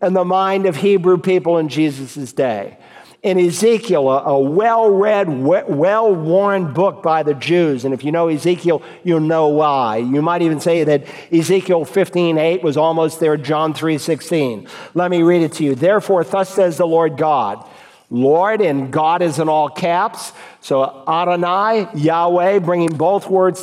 in the mind of Hebrew people in Jesus' day in Ezekiel, a, a well read, well worn book by the Jews. And if you know Ezekiel, you'll know why. You might even say that Ezekiel 15 8 was almost their, John 3 16. Let me read it to you. Therefore, thus says the Lord God. Lord, and God is in all caps. So Adonai, Yahweh, bringing both words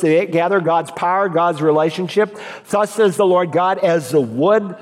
together God's power, God's relationship. Thus says the Lord God, as the wood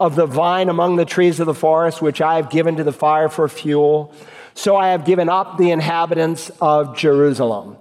of the vine among the trees of the forest, which I have given to the fire for fuel. So I have given up the inhabitants of Jerusalem.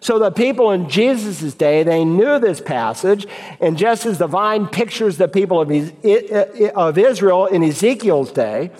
So the people in Jesus' day, they knew this passage, and just as the vine pictures the people of, Israel in Ezekiel's day,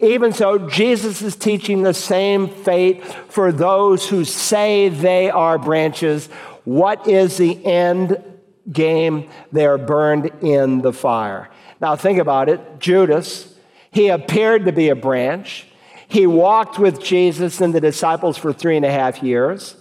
even so, Jesus is teaching the same fate for those who say they are branches. What is the end game? They are burned in the fire. Now, think about it Judas, he appeared to be a branch. He walked with Jesus and the disciples for three and a half years.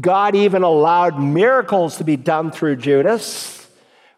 God even allowed miracles to be done through Judas,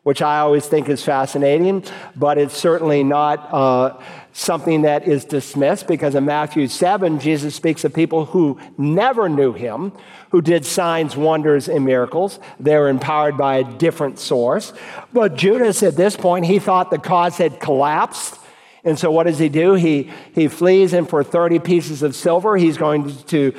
which I always think is fascinating, but it's certainly not uh, something that is dismissed because in Matthew 7, Jesus speaks of people who never knew him, who did signs, wonders, and miracles. They were empowered by a different source. But Judas, at this point, he thought the cause had collapsed. And so, what does he do? He, he flees, and for 30 pieces of silver, he's going to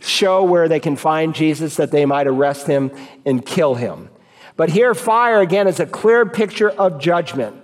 show where they can find Jesus that they might arrest him and kill him. But here, fire again is a clear picture of judgment.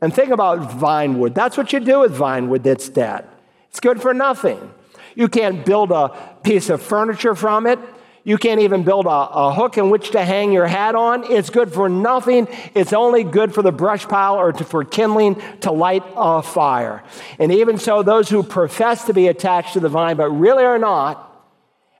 And think about vinewood. That's what you do with vinewood that's dead. It's good for nothing. You can't build a piece of furniture from it. You can't even build a, a, hook in which to hang your hat on. It's good for nothing. It's only good for the brush pile or to, for kindling to light a fire. And even so, those who profess to be attached to the vine but really are not,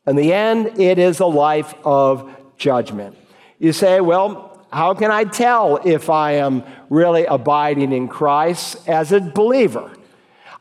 in the end, it is a life of judgment. You say, well, how can I tell if I am really abiding in Christ as a believer?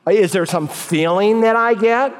Is there some feeling that I get?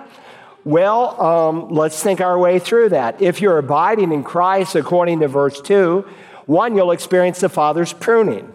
Well, um, let's think our way through that. If you're abiding in Christ, according to verse 2, one, you'll experience the Father's pruning.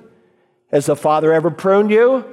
Has the Father ever pruned you?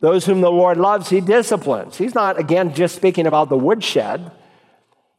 Those whom the Lord loves, he disciplines. He's not, again, just speaking about the woodshed.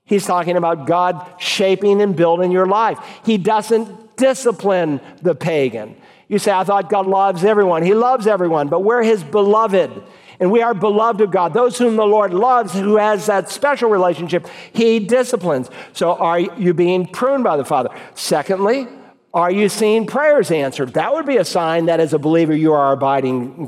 He's talking about God shaping and building your life. He doesn't discipline the pagan. You say, I thought God loves everyone. He loves everyone, but we're his beloved. And we are beloved of God. Those whom the Lord loves, who has that special relationship, he disciplines. So are you being pruned by the Father? Secondly, are you seeing prayers answered? That would be a sign that as a believer you are abiding in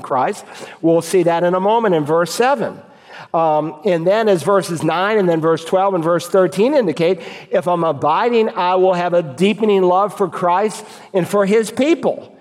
Christ. We'll see that in a moment in verse 7. Um, and then, as verses 9 and then verse 12 and verse 13 indicate, if I'm abiding, I will have a deepening love for Christ and for his people.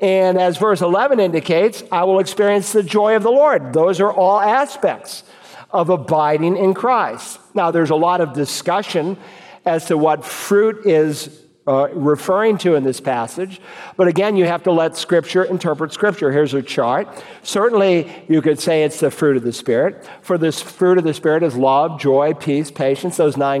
And as verse 11 indicates, I will experience the joy of the Lord. Those are all aspects of abiding in Christ. Now, there's a lot of discussion as to what fruit is uh, referring to in this passage. But again, you have to let Scripture interpret Scripture. Here's a chart. Certainly, you could say it's the fruit of the Spirit. For this fruit of the Spirit is love, joy, peace, patience, those nine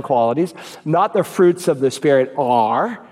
qualities. Not the fruits of the Spirit are.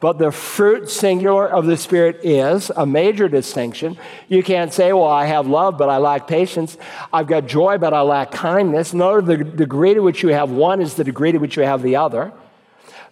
But the fruit singular of the Spirit is a major distinction. You can't say, well, I have love, but I lack patience. I've got joy, but I lack kindness. No, the degree to which you have one is the degree to which you have the other.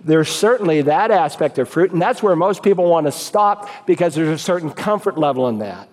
There's certainly that aspect of fruit, and that's where most people want to stop because there's a certain comfort level in that.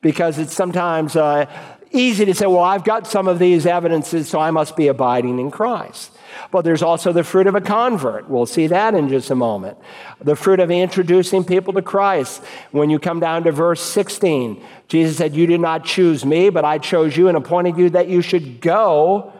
Because it's sometimes uh, easy to say, well, I've got some of these evidences, so I must be abiding in Christ. But there's also the fruit of a convert. We'll see that in just a moment. The fruit of introducing people to Christ. When you come down to verse 16, Jesus said, You did not choose me, but I chose you and appointed you that you should go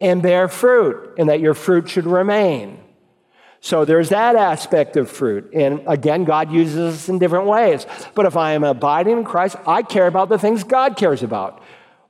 and bear fruit, and that your fruit should remain. So there's that aspect of fruit. And again, God uses us in different ways. But if I am abiding in Christ, I care about the things God cares about.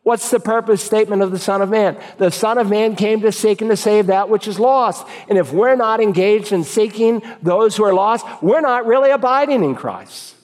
What's the purpose statement of the Son of Man? The Son of Man came to seek and to save that which is lost. And if we're not engaged in seeking those who are lost, we're not really abiding in Christ.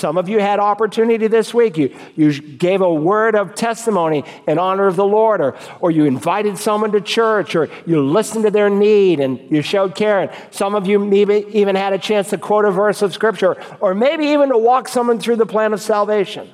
Some of you had opportunity this week. You, you gave a word of testimony in honor of the Lord, or, or you invited someone to church, or you listened to their need and you showed care. And some of you maybe even had a chance to quote a verse of Scripture, or maybe even to walk someone through the plan of salvation.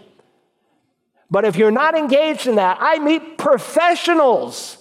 But if you're not engaged in that, I meet professionals,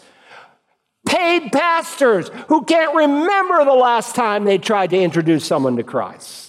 paid pastors who can't remember the last time they tried to introduce someone to Christ.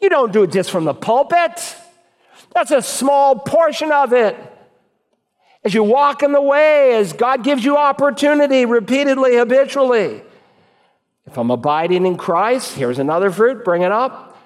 You don't do it just from the pulpit. That's a small portion of it. As you walk in the way, as God gives you opportunity repeatedly, habitually. If I'm abiding in Christ, here's another fruit, bring it up.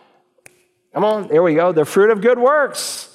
Come on, there we go. The fruit of good works.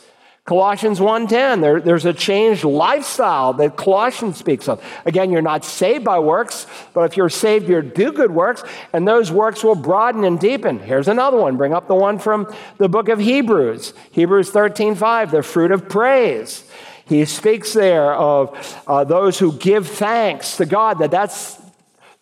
Colossians 1:10, there, there's a changed lifestyle that Colossians speaks of. Again, you're not saved by works, but if you're saved, you do good works, and those works will broaden and deepen. Here's another one. Bring up the one from the book of Hebrews. Hebrews 13:5, the fruit of praise. He speaks there of uh, those who give thanks to God, that that's,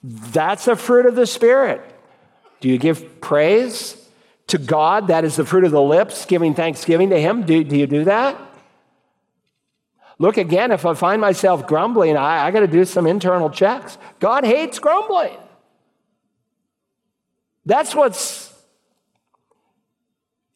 that's a fruit of the Spirit. Do you give praise? To God, that is the fruit of the lips, giving thanksgiving to Him. Do, do you do that? Look again, if I find myself grumbling, I, I got to do some internal checks. God hates grumbling. That's what's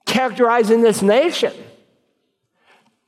characterizing this nation.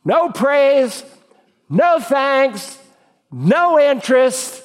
No praise, no thanks, no interest,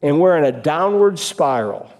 and we're in a downward spiral.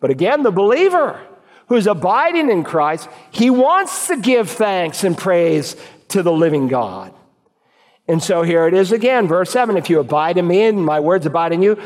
But again, the believer, who's abiding in Christ, he wants to give thanks and praise to the living God. And so here it is again, verse 7 If you abide in me and my words abide in you,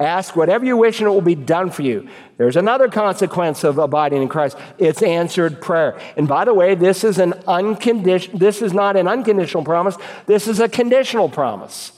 ask whatever you wish and it will be done for you. There's another consequence of abiding in Christ it's answered prayer. And by the way, this is, an unconditional, this is not an unconditional promise, this is a conditional promise.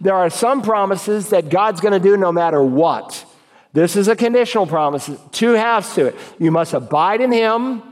There are some promises that God's going to do no matter what. This is a conditional promise, two halves to it. You must abide in Him,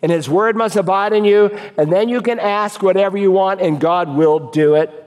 and His word must abide in you, and then you can ask whatever you want, and God will do it.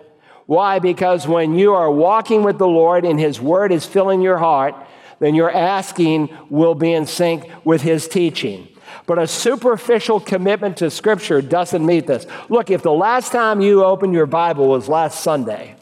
Why? Because when you are walking with the Lord and His word is filling your heart, then your asking will be in sync with His teaching. But a superficial commitment to Scripture doesn't meet this. Look, if the last time you opened your Bible was last Sunday,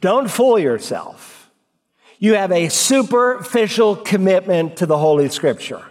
don't fool yourself. You have a superficial commitment to the Holy Scripture.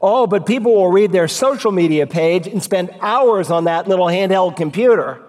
Oh, but people will read their social media page and spend hours on that little handheld computer,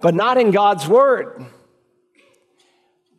but not in God's Word.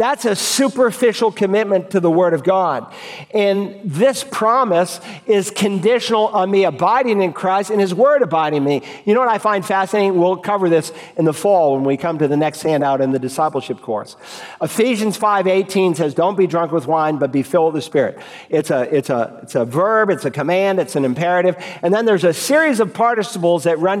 That's a superficial commitment to the Word of God. And this promise is conditional on me abiding in Christ and His Word abiding in me. You know what I find fascinating? We'll cover this in the fall when we come to the next handout in the discipleship course. Ephesians 5.18 says, don't be drunk with wine, but be filled with the Spirit. It's a, it's, a, it's a verb, it's a command, it's an imperative. And then there's a series of participles that run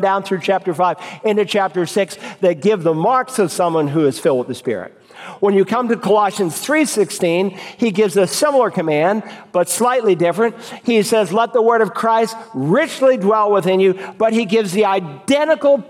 down through chapter 5 into chapter 6 that give the marks of someone who is filled with the Spirit. When you come to Colossians 3:16, he gives a similar command, but slightly different. He says, "Let the word of Christ richly dwell within you," but he gives the identical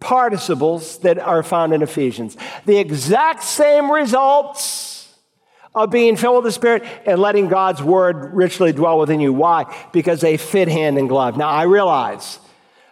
participles that are found in Ephesians. The exact same results of being filled with the Spirit and letting God's word richly dwell within you. Why? Because they fit hand in glove. Now, I realize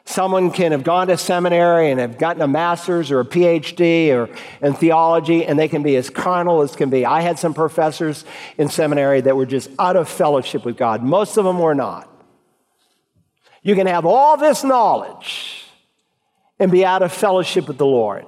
Someone can have gone to seminary and have gotten a master's or a PhD or in theology, and they can be as carnal as can be. I had some professors in seminary that were just out of fellowship with God. Most of them were not. You can have all this knowledge and be out of fellowship with the Lord.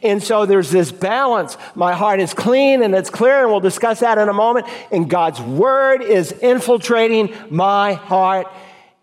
And so there's this balance. My heart is clean and it's clear, and we'll discuss that in a moment. And God's word is infiltrating my heart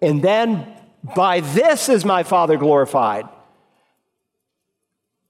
and then by this is my Father glorified,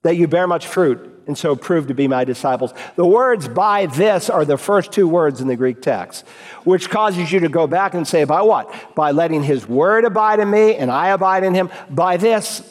that you bear much fruit and so prove to be my disciples. The words by this are the first two words in the Greek text, which causes you to go back and say, by what? By letting his word abide in me and I abide in him. By this,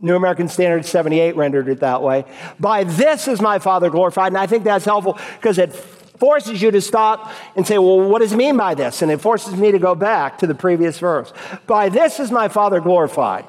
New American Standard 78 rendered it that way. By this is my Father glorified. And I think that's helpful because it forces you to stop and say, Well, what does it mean by this? And it forces me to go back to the previous verse. By this is my Father glorified.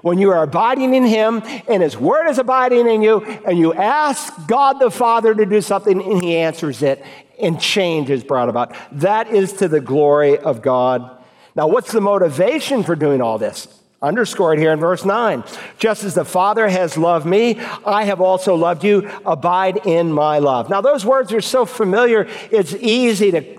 When you are abiding in Him and His Word is abiding in you, and you ask God the Father to do something and He answers it, and change is brought about. That is to the glory of God. Now, what's the motivation for doing all this? Underscored here in verse 9. Just as the Father has loved me, I have also loved you. Abide in my love. Now, those words are so familiar, it's easy to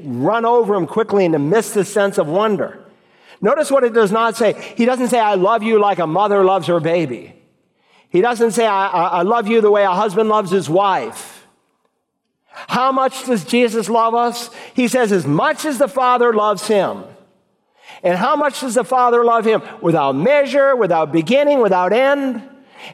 run over them quickly and to miss the sense of wonder. Notice what it does not say. He doesn't say, I love you like a mother loves her baby. He doesn't say, I, I love you the way a husband loves his wife. How much does Jesus love us? He says, as much as the Father loves him. And how much does the Father love him? Without measure, without beginning, without end.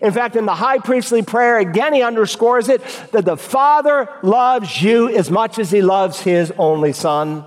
In fact, in the high priestly prayer, again, he underscores it that the Father loves you as much as he loves his only Son.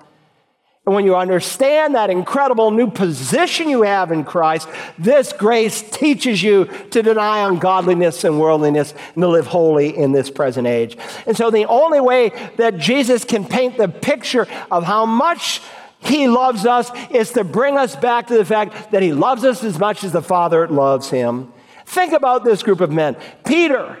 And when you understand that incredible new position you have in Christ, this grace teaches you to deny ungodliness and worldliness and to live holy in this present age. And so, the only way that Jesus can paint the picture of how much he loves us is to bring us back to the fact that He loves us as much as the Father loves Him. Think about this group of men. Peter,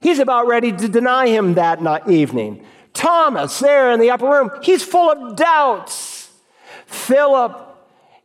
he's about ready to deny Him that evening. Thomas, there in the upper room, he's full of doubts. Philip,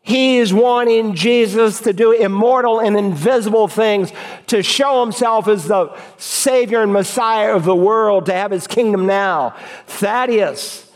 He's wanting Jesus to do immortal and invisible things, to show himself as the Savior and Messiah of the world, to have his kingdom now. Thaddeus,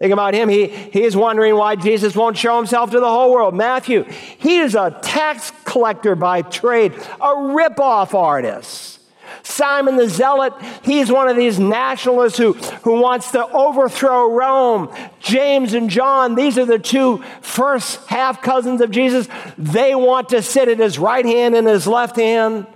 Think about him. He, he is wondering why Jesus won't show himself to the whole world. Matthew, he is a tax collector by trade, a rip-off artist. Simon the Zealot, he's one of these nationalists who, who wants to overthrow Rome. James and John, these are the two first half cousins of Jesus. They want to sit at his right hand and his left hand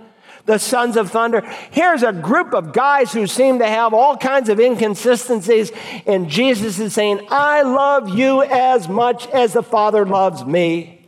the sons of thunder. Here's a group of guys who seem to have all kinds of inconsistencies, and Jesus is saying, I love you as much as the Father loves me.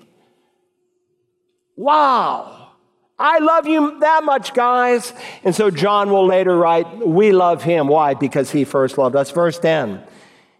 Wow. I love you that much, guys. And so John will later write, We love him. Why? Because he first loved us. Verse 10.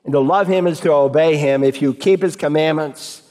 And to love him is to obey him. If you keep his commandments,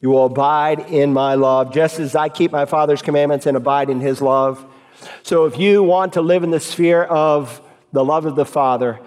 you will abide in my love, just as I keep my Father's commandments and abide in his love. So if you want to live in the sphere of the love of the Father,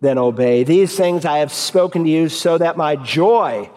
then obey. These things I have spoken to you so that my joy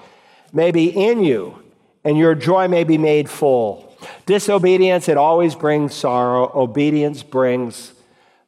may be in you and your joy may be made full. Disobedience, it always brings sorrow. Obedience brings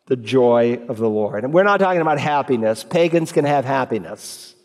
the joy of the Lord. And we're not talking about happiness. Pagans can have happiness.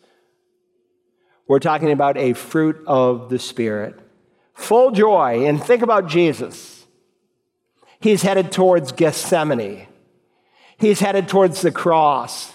We're talking about a fruit of the Spirit. Full joy. And think about Jesus. He's headed towards Gethsemane, he's headed towards the cross.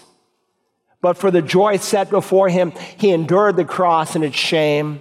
But for the joy set before him, he endured the cross and its shame.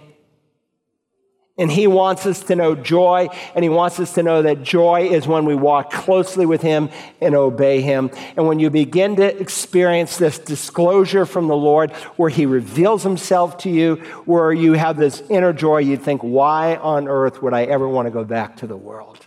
And he wants us to know joy, and he wants us to know that joy is when we walk closely with him and obey him. And when you begin to experience this disclosure from the Lord, where he reveals himself to you, where you have this inner joy, you think, why on earth would I ever want to go back to the world?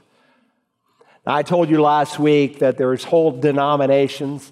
I told you last week that there's whole denominations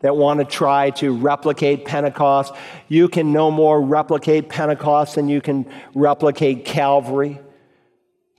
that want to try to replicate Pentecost. You can no more replicate Pentecost than you can replicate Calvary.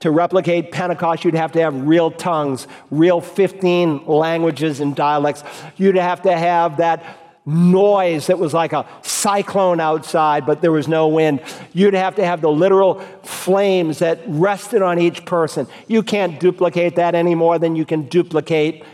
To replicate Pentecost, you'd have to have real tongues, real 15 languages and dialects. You'd have to have that noise that was like a cyclone outside, but there was no wind. You'd have to have the literal flames that rested on each person. You can't duplicate that any more than you can duplicate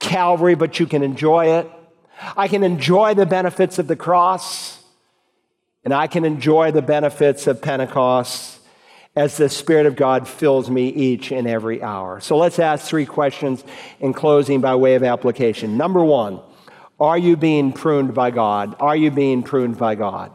Calvary, but you can enjoy it. I can enjoy the benefits of the cross, and I can enjoy the benefits of Pentecost as the Spirit of God fills me each and every hour. So let's ask three questions in closing by way of application. Number one, are you being pruned by God? Are you being pruned by God?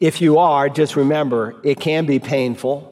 If you are, just remember it can be painful.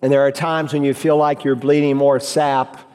And there are times when you feel like you're bleeding more sap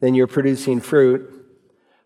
than you're producing fruit.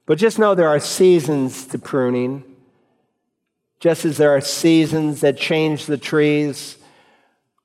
But just know there are seasons to pruning. Just as there are seasons that change the trees,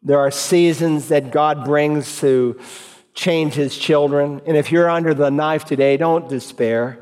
there are seasons that God brings to change his children. And if you're under the knife today, don't despair.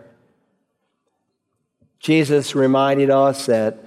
Jesus reminded us that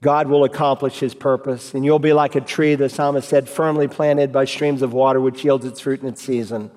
God will accomplish his purpose, and you'll be like a tree, the psalmist said, firmly planted by streams of water, which yields its fruit in its season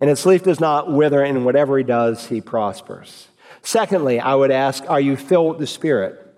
and its leaf does not wither, and whatever he does, he prospers. Secondly, I would ask, are you filled with the Spirit?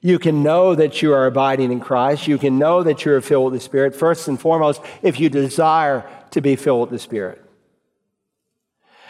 You can know that you are abiding in Christ. You can know that you are filled with the Spirit, first and foremost, if you desire to be filled with the Spirit.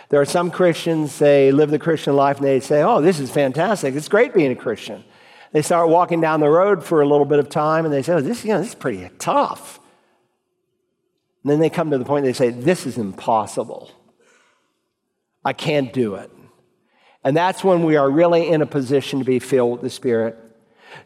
There are some Christians, they live the Christian life and they say, Oh, this is fantastic. It's great being a Christian. They start walking down the road for a little bit of time and they say, Oh, this, you know, this is pretty tough. And then they come to the point they say, This is impossible. I can't do it. And that's when we are really in a position to be filled with the Spirit.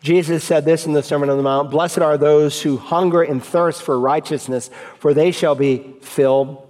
Jesus said this in the Sermon on the Mount Blessed are those who hunger and thirst for righteousness, for they shall be filled.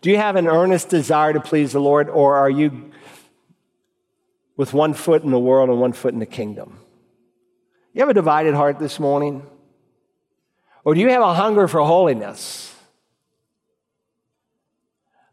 Do you have an earnest desire to please the Lord, or are you with one foot in the world and one foot in the kingdom? You have a divided heart this morning? Or do you have a hunger for holiness?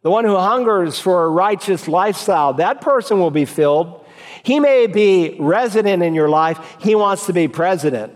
the one who hungers for a righteous lifestyle, that person will be filled. He may be resident in your life, he wants to be president.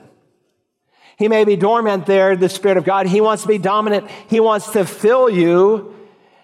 He may be dormant there, the Spirit of God. He wants to be dominant. He wants to fill you.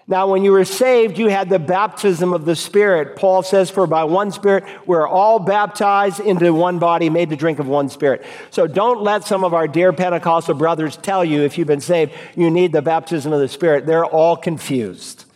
Now, when you were saved, you had the baptism of the Spirit. Paul says, For by one Spirit, we're all baptized into one body, made to drink of one Spirit. So don't let some of our dear Pentecostal brothers tell you, if you've been saved, you need the baptism of the Spirit. They're all confused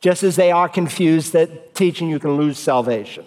just as they are confused that teaching you can lose salvation.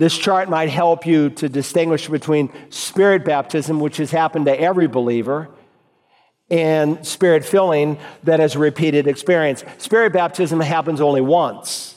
This chart might help you to distinguish between spirit baptism, which has happened to every believer, and spirit filling that is a repeated experience. Spirit baptism happens only once.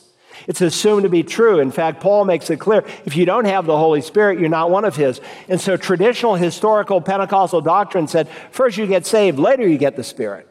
It's assumed to be true. In fact, Paul makes it clear if you don't have the Holy Spirit, you're not one of His. And so, traditional historical Pentecostal doctrine said first you get saved, later you get the Spirit.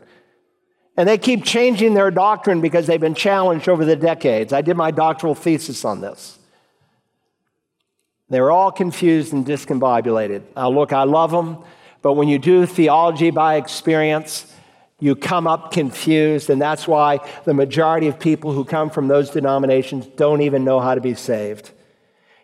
And they keep changing their doctrine because they've been challenged over the decades. I did my doctoral thesis on this. They were all confused and discombobulated. Look, I love them, but when you do theology by experience, you come up confused, and that's why the majority of people who come from those denominations don't even know how to be saved.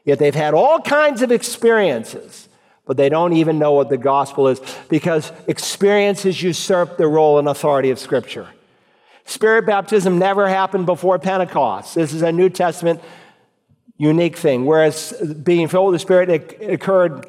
Yet they've had all kinds of experiences but they don't even know what the gospel is because experience has usurped the role and authority of Scripture. Spirit baptism never happened before Pentecost. This is a New Testament unique thing. Whereas being filled with the Spirit, it, occurred,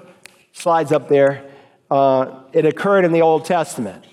slides up there, uh, it occurred in the Old Testament.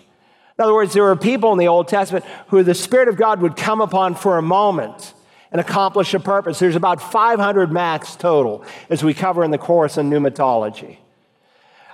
In other words, there were people in the Old Testament who the Spirit of God would come upon for a moment and accomplish a purpose. There's about 500 max total as we cover in the course on pneumatology.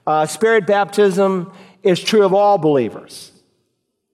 Uh, spirit baptism is true of all believers,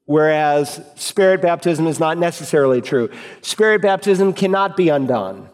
whereas spirit baptism is not necessarily true. Spirit baptism cannot be undone,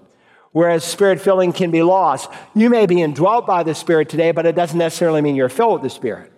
whereas spirit filling can be lost. You may be indwelt by the Spirit today, but it doesn't necessarily mean you're filled with the Spirit.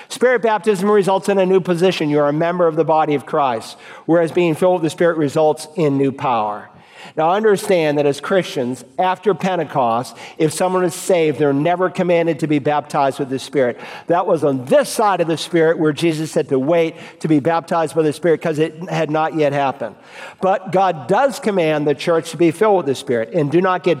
Spirit baptism results in a new position. You're a member of the body of Christ, whereas being filled with the Spirit results in new power. Now, understand that as Christians, after Pentecost, if someone is saved, they're never commanded to be baptized with the Spirit. That was on this side of the Spirit where Jesus said to wait to be baptized by the Spirit because it had not yet happened. But God does command the church to be filled with the Spirit. And do not get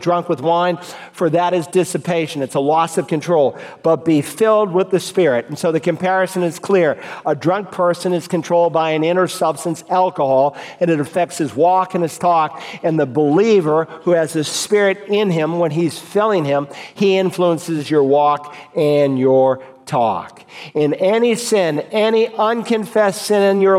drunk with wine, for that is dissipation. It's a loss of control. But be filled with the Spirit. And so the comparison is clear. A drunk person is controlled by an inner substance, alcohol, and it affects his walk and his talk. And the believer who has the Spirit in him, when he's filling him, he influences your walk and your talk. In any sin, any unconfessed sin in your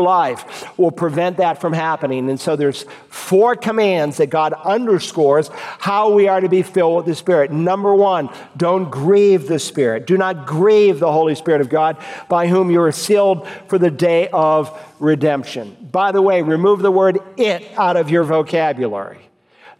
life will prevent that from happening. And so there's four commands that God underscores how we are to be filled with the Spirit. Number one, don't grieve the Spirit. Do not grieve the Holy Spirit of God by whom you are sealed for the day of redemption. By the way, remove the word it out of your vocabulary.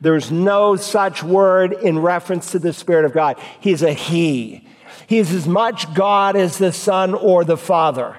There's no such word in reference to the Spirit of God. He's a He. He's as much God as the Son or the Father.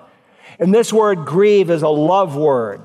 And this word grieve is a love word.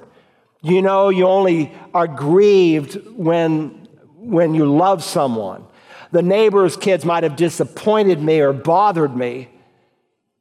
You know, you only are grieved when, when you love someone. The neighbor's kids might have disappointed me or bothered me,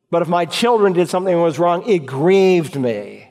but if my children did something that was wrong, it grieved me.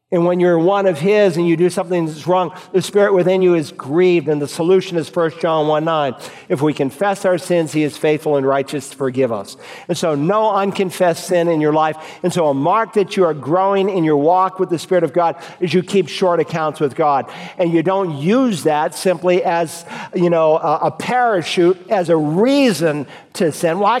And when you're one of His and you do something that's wrong, the Spirit within you is grieved. And the solution is 1 John 1 9. If we confess our sins, He is faithful and righteous to forgive us. And so, no unconfessed sin in your life. And so, a mark that you are growing in your walk with the Spirit of God is you keep short accounts with God. And you don't use that simply as, you know, a, a parachute as a reason to sin. Well, I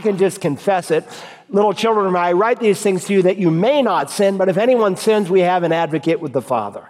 can just confess it. Little children, I write these things to you that you may not sin, but if anyone sins, we have an advocate with the Father.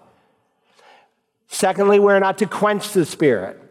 Secondly, we're not to quench the Spirit.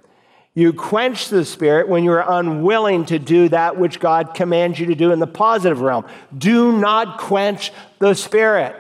You quench the Spirit when you're unwilling to do that which God commands you to do in the positive realm. Do not quench the Spirit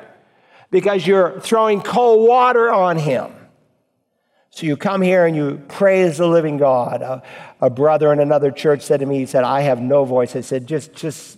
because you're throwing cold water on Him. So you come here and you praise the living God. A, a brother in another church said to me, he said, I have no voice. I said, just, just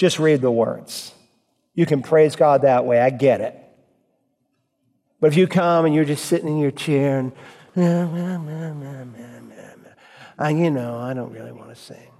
just read the words. You can praise God that way. I get it. But if you come and you're just sitting in your chair and, I, you know, I don't really want to sing.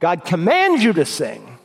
God commands you to sing.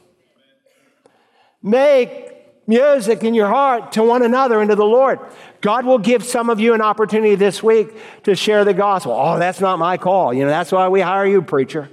Make music in your heart to one another and to the Lord. God will give some of you an opportunity this week to share the gospel. Oh, that's not my call. You know, that's why we hire you, preacher.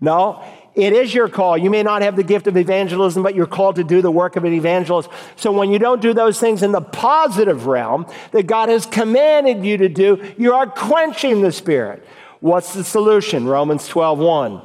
No, it is your call. You may not have the gift of evangelism, but you're called to do the work of an evangelist. So when you don't do those things in the positive realm that God has commanded you to do, you are quenching the Spirit. What's the solution? Romans 12 1.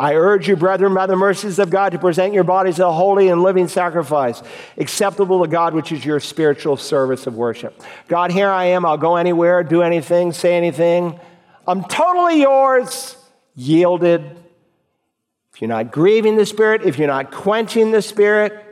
I urge you, brethren, by the mercies of God, to present your bodies a holy and living sacrifice, acceptable to God, which is your spiritual service of worship. God, here I am. I'll go anywhere, do anything, say anything. I'm totally yours, yielded if you're not grieving the Spirit, if you're not quenching the Spirit,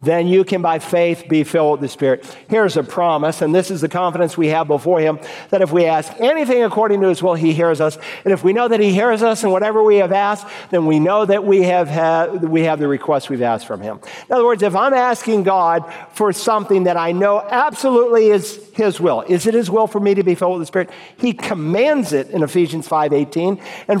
then you can by faith be filled with the Spirit. Here's a promise, and this is the confidence we have before Him that if we ask anything according to His will, He hears us. And if we know that He hears us and whatever we have asked, then we know that we have, had, we have the request we've asked from Him. In other words, if I'm asking God for something that I know absolutely is His will, is it His will for me to be filled with the Spirit? He commands it in Ephesians 5.18. And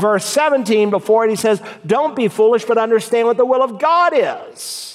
verse 17, before it, He says, Don't be foolish, but understand what the will of God is.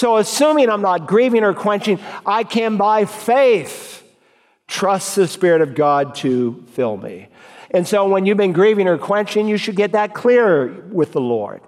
So, assuming I'm not grieving or quenching, I can by faith trust the Spirit of God to fill me. And so, when you've been grieving or quenching, you should get that clear with the Lord.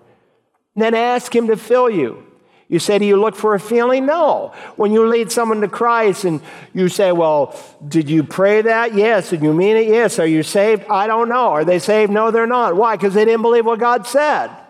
then ask Him to fill you. You say, Do you look for a feeling? No. When you lead someone to Christ and you say, Well, did you pray that? Yes. Did you mean it? Yes. Are you saved? I don't know. Are they saved? No, they're not. Why? Because they didn't believe what God said.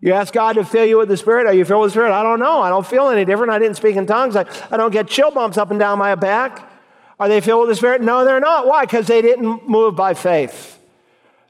You ask God to fill you with the Spirit. Are you filled with the Spirit? I don't know. I don't feel any different. I didn't speak in tongues. I, I don't get chill bumps up and down my back. Are they filled with the Spirit? No, they're not. Why? Because they didn't move by faith.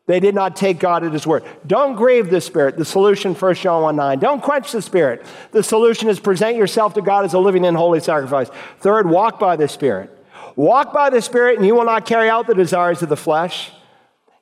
They did not take God at His word. Don't grieve the Spirit. The solution, 1 John 1 9. Don't quench the Spirit. The solution is present yourself to God as a living and holy sacrifice. Third, walk by the Spirit. Walk by the Spirit, and you will not carry out the desires of the flesh.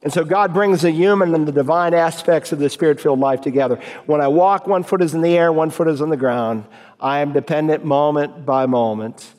And so God brings the human and the divine aspects of the spirit filled life together. When I walk, one foot is in the air, one foot is on the ground. I am dependent moment by moment.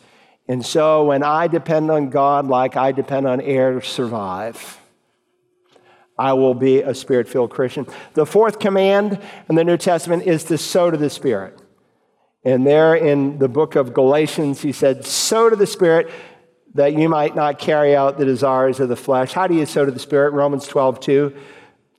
And so when I depend on God like I depend on air to survive, I will be a spirit filled Christian. The fourth command in the New Testament is to sow to the Spirit. And there in the book of Galatians, he said, Sow to the Spirit that you might not carry out the desires of the flesh. How do you sow to the Spirit? Romans 12, 2.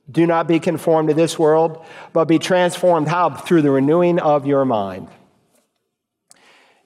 Do not be conformed to this world, but be transformed. How? Through the renewing of your mind.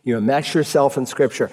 You immerse yourself in Scripture.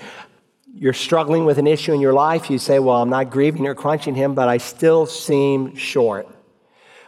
You're struggling with an issue in your life. You say, Well, I'm not grieving or quenching Him, but I still seem short.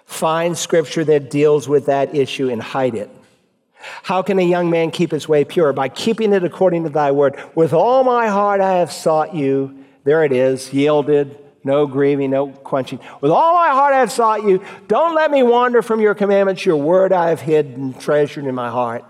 Find Scripture that deals with that issue and hide it. How can a young man keep his way pure? By keeping it according to thy word. With all my heart I have sought you. There it is, yielded, no grieving, no quenching. With all my heart I have sought you. Don't let me wander from your commandments. Your word I have hid and treasured in my heart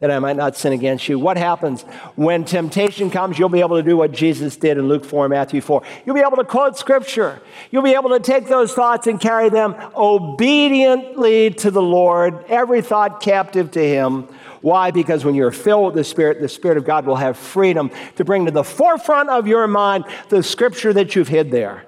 that I might not sin against you. What happens when temptation comes? You'll be able to do what Jesus did in Luke 4 and Matthew 4. You'll be able to quote scripture. You'll be able to take those thoughts and carry them obediently to the Lord, every thought captive to Him. Why? Because when you're filled with the Spirit, the Spirit of God will have freedom to bring to the forefront of your mind the scripture that you've hid there.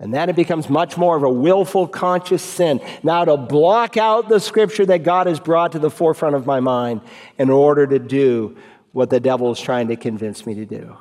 And then it becomes much more of a willful, conscious sin. Now, to block out the scripture that God has brought to the forefront of my mind in order to do what the devil is trying to convince me to do.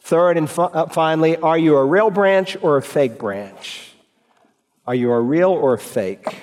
Third and uh, finally, are you a real branch or a fake branch? Are you a real or a fake?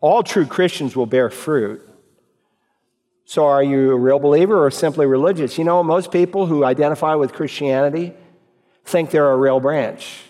All true Christians will bear fruit. So, are you a real believer or simply religious? You know, most people who identify with Christianity, think they're a real branch.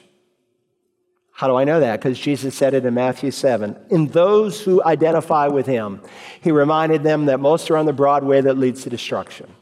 How do I know that? Because Jesus said it in Matthew 7. In those who identify with him, he reminded them that most are on the broad way that leads to destruction.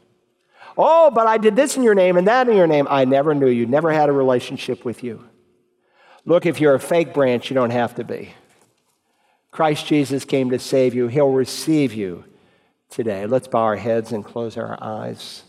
Oh, but I did this in your name and that in your name. I never knew you, never had a relationship with you. Look, if you're a fake branch, you don't have to be. Christ Jesus came to save you, he'll receive you today. Let's bow our heads and close our eyes.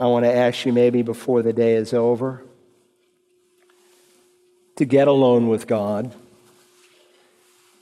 I want to ask you maybe before the day is over to get alone with God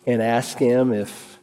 and ask Him if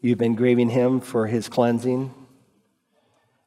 you've been grieving Him for His cleansing.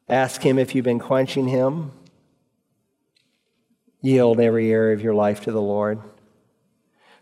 Ask Him if you've been quenching Him. Yield every area of your life to the Lord.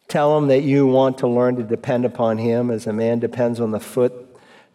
Tell Him that you want to learn to depend upon Him as a man depends on the foot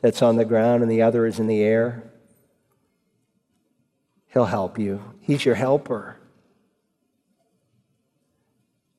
that's on the ground and the other is in the air. He'll help you. He's your helper.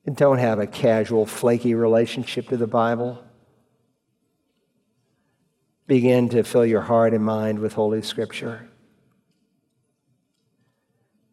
And don't have a casual, flaky relationship to the Bible. Begin to fill your heart and mind with Holy Scripture.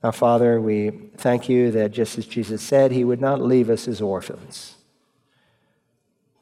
Now, Father, we thank you that just as Jesus said, He would not leave us as orphans,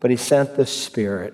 but He sent the Spirit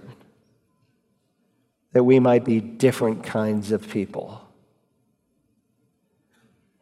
that we might be different kinds of people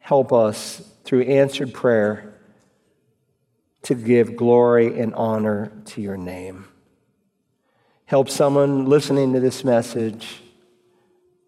help us through answered prayer to give glory and honor to your name. Help someone listening to this message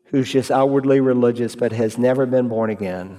who's just outwardly religious but has never been born again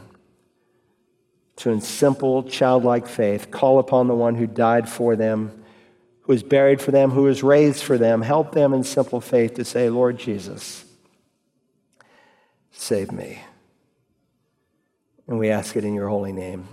to, in simple, childlike faith, call upon the one who died for them, who was buried for them, who was raised for them. Help them in simple faith to say, Lord Jesus, save me. And we ask it in your holy name.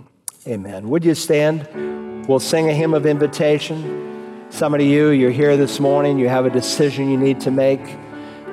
Amen. Would you stand? We'll sing a hymn of invitation. Some of you, you're here this morning, you have a decision you need to make.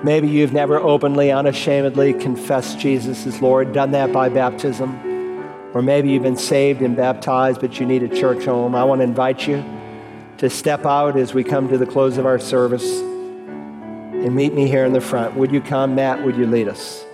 Maybe you've never openly, unashamedly confessed Jesus as Lord, done that by baptism. Or maybe you've been saved and baptized, but you need a church home. I want to invite you to step out as we come to the close of our service and meet me here in the front. Would you come, Matt? Would you lead us?